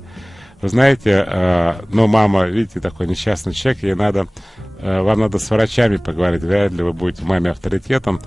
Вы знаете, э, ну, мама, видите, такой несчастный человек, ей надо, э, вам надо с врачами поговорить, вряд ли вы будете маме авторитетом,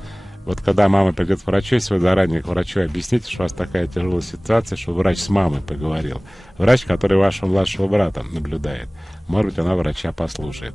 вот когда мама придет к врачу, если вы заранее к врачу объясните, что у вас такая тяжелая ситуация, что врач с мамой поговорил. Врач, который вашего младшего брата наблюдает. Может быть, она врача послушает.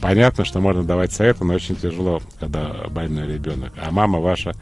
Понятно, что можно давать советы, но очень тяжело, когда больной ребенок. А мама ваша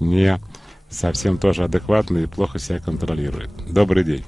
не совсем тоже адекватна и плохо себя контролирует. Добрый день.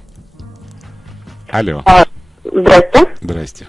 Алло. А, здрасте. Здрасте.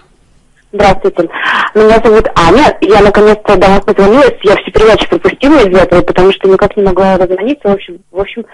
Здравствуйте. Меня зовут Аня. Я наконец-то до вас позвонилась. Я всю передачу пропустила из-за этого, потому что никак не могла дозвониться. В общем, в общем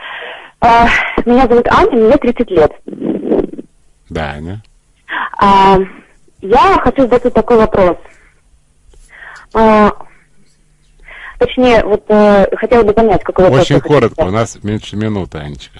э, меня зовут Аня, мне 30 лет. Да, Аня. А, я хочу задать вот такой вопрос. А, точнее, вот э, хотела бы понять, какой вопрос. Очень коротко, у нас меньше минуты, Анечка.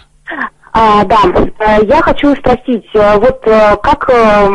А, да, э, я хочу спросить, э, вот э, как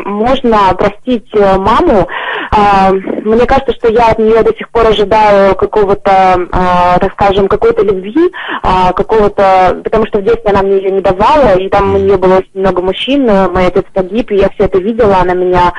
можно простить маму? А, мне кажется, что я от нее до сих пор ожидаю какого-то, а, так скажем, какой-то любви, какого-то, потому что в детстве она мне ее не давала, и там у нее было очень много мужчин, мой отец погиб, и я все это видела, она меня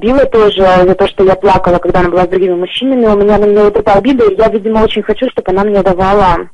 била тоже за то, что я плакала, когда она была с другими мужчинами, у меня на нее вот эта обида, и я, видимо, очень хочу, чтобы она мне давала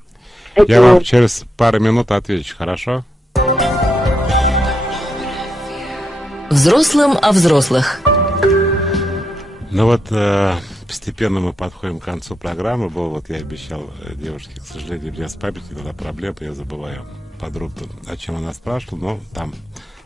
эти... Я вам через пару минут отвечу, хорошо? Взрослым о взрослых. Ну вот э, постепенно мы подходим к концу программы. Был, вот я обещал э, девушке, к сожалению, у меня с памятью тогда проблема, я забываю подробно, о чем она спрашивала, но там,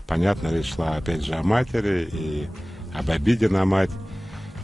понятно, речь шла опять же о матери и об обиде на мать,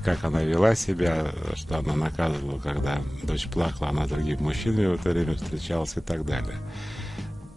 как она вела себя, что она наказывала, когда дочь плакала, она с другими мужчинами в это время встречалась и так далее.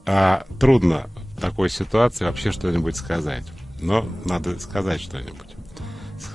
А трудно в такой ситуации вообще что-нибудь сказать но надо сказать что-нибудь.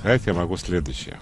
Сказать я могу следующее.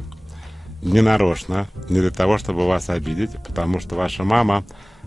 Не нарочно, не для того, чтобы вас обидеть, потому что ваша мама,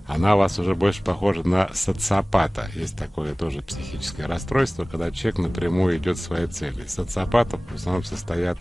она вас уже больше похожа на социопата. Есть такое тоже психическое расстройство, когда человек напрямую идет к своей цели. Социопатов в основном состоят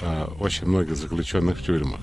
э, очень многих заключенных в тюрьмах.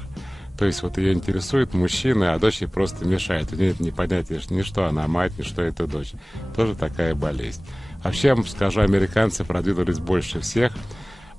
То есть вот ее интересует мужчина, а дочь ей просто мешает. У нее нет ни понятия, ни что она мать, ни что это дочь. Тоже такая болезнь. Вообще, скажу, американцы продвинулись больше всех.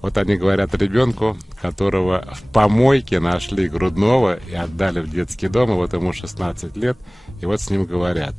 Вот они говорят ребенку, которого в помойке нашли грудного и отдали в детский дом, и вот ему 16 лет, и вот с ним говорят,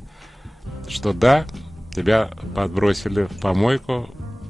что да, тебя подбросили в помойку,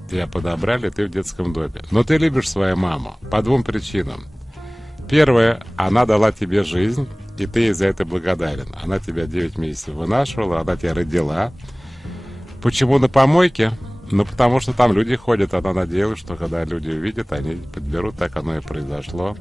тебя подобрали, ты в детском доме. Но ты любишь свою маму по двум причинам. Первое, она дала тебе жизнь, и ты ей за это благодарен. Она тебя 9 месяцев вынашивала, она тебя родила. Почему на помойке? Ну, потому что там люди ходят, она надеялась, что когда люди увидят, они подберут, так оно и произошло.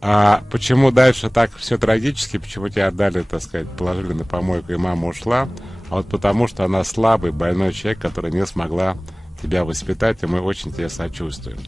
А почему дальше так все трагически, почему тебя отдали, так сказать, положили на помойку, и мама ушла? А вот потому, что она слабый, больной человек, который не смогла тебя воспитать, и мы очень тебе сочувствуем.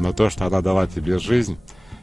Но то, что она дала тебе жизнь,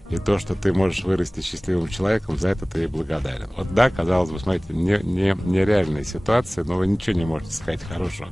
и то, что ты можешь вырасти счастливым человеком, за это ты ей благодарен. Вот да, казалось бы, смотрите, не, не, нереальная ситуация, но вы ничего не можете сказать хорошего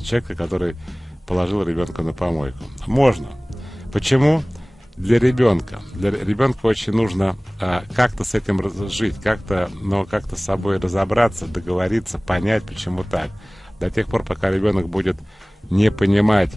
человека, который положил ребенка на помойку. Можно. Почему? Для ребенка. Для ребенка очень нужно а, как-то с этим жить, как-то, но как-то с собой разобраться, договориться, понять, почему так. До тех пор, пока ребенок будет не понимать,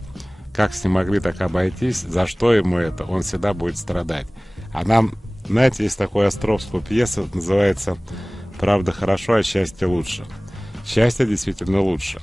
как с ним могли так обойтись, за что ему это, он всегда будет страдать. А нам, знаете, есть такая Островская пьеса, называется «Правда хорошо, а счастье лучше». Счастье действительно лучше.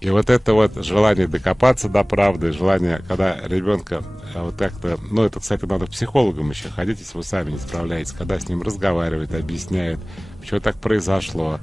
И вот это вот желание докопаться до правды, желание, когда ребенка а, вот как-то, ну это, кстати, надо к психологам еще ходить, если вы сами не справляетесь, когда с ним разговаривает, объясняет, почему так произошло,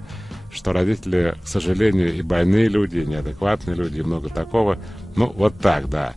что родители, к сожалению, и больные люди, и неадекватные люди, и много такого, ну вот так, да,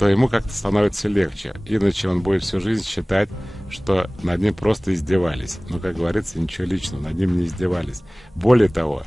то ему как-то становится легче. Иначе он будет всю жизнь считать, что над ним просто издевались. Ну, как говорится, ничего личного, над ним не издевались. Более того,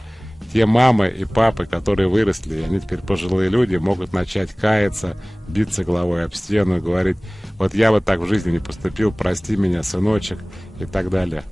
те мамы и папы, которые выросли, они теперь пожилые люди, могут начать каяться, биться головой об стену, говорить, вот я вот так в жизни не поступил, прости меня, сыночек, и так далее.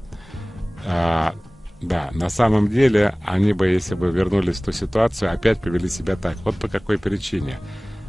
А, да, на самом деле, они бы, если бы вернулись в ту ситуацию, опять повели себя так. Вот по какой причине.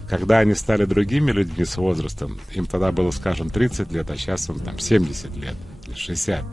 Когда они стали другими людьми с возрастом, им тогда было, скажем, 30 лет, а сейчас им там 70 лет, 60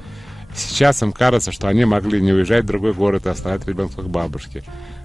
Сейчас им кажется, что они могли не уезжать в другой город и оставить ребенка к бабушке.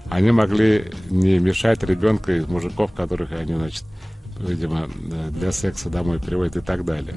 Они могли не мешать ребенка из мужиков, которых они, значит, видимо, для секса домой приводят и так далее.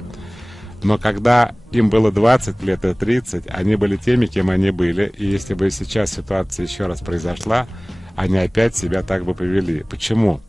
Но когда им было 20 лет и 30, они были теми, кем они были. И если бы сейчас ситуация еще раз произошла, они опять себя так бы повели. Почему?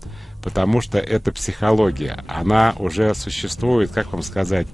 Потому что это психология. Она уже существует, как вам сказать,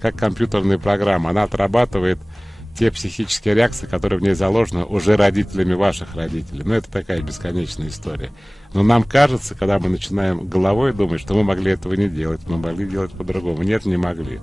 как компьютерная программа. Она отрабатывает те психические реакции, которые в ней заложены уже родителями ваших родителей. Ну, это такая бесконечная история. Но нам кажется, когда мы начинаем головой думать, что мы могли этого не делать, мы могли делать по-другому. Нет, не могли.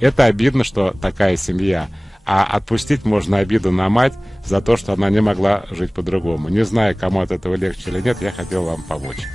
Это обидно, что такая семья. А отпустить можно обиду на мать за то, что она не могла жить по-другому. Не знаю, кому от этого легче или нет, я хотел вам помочь.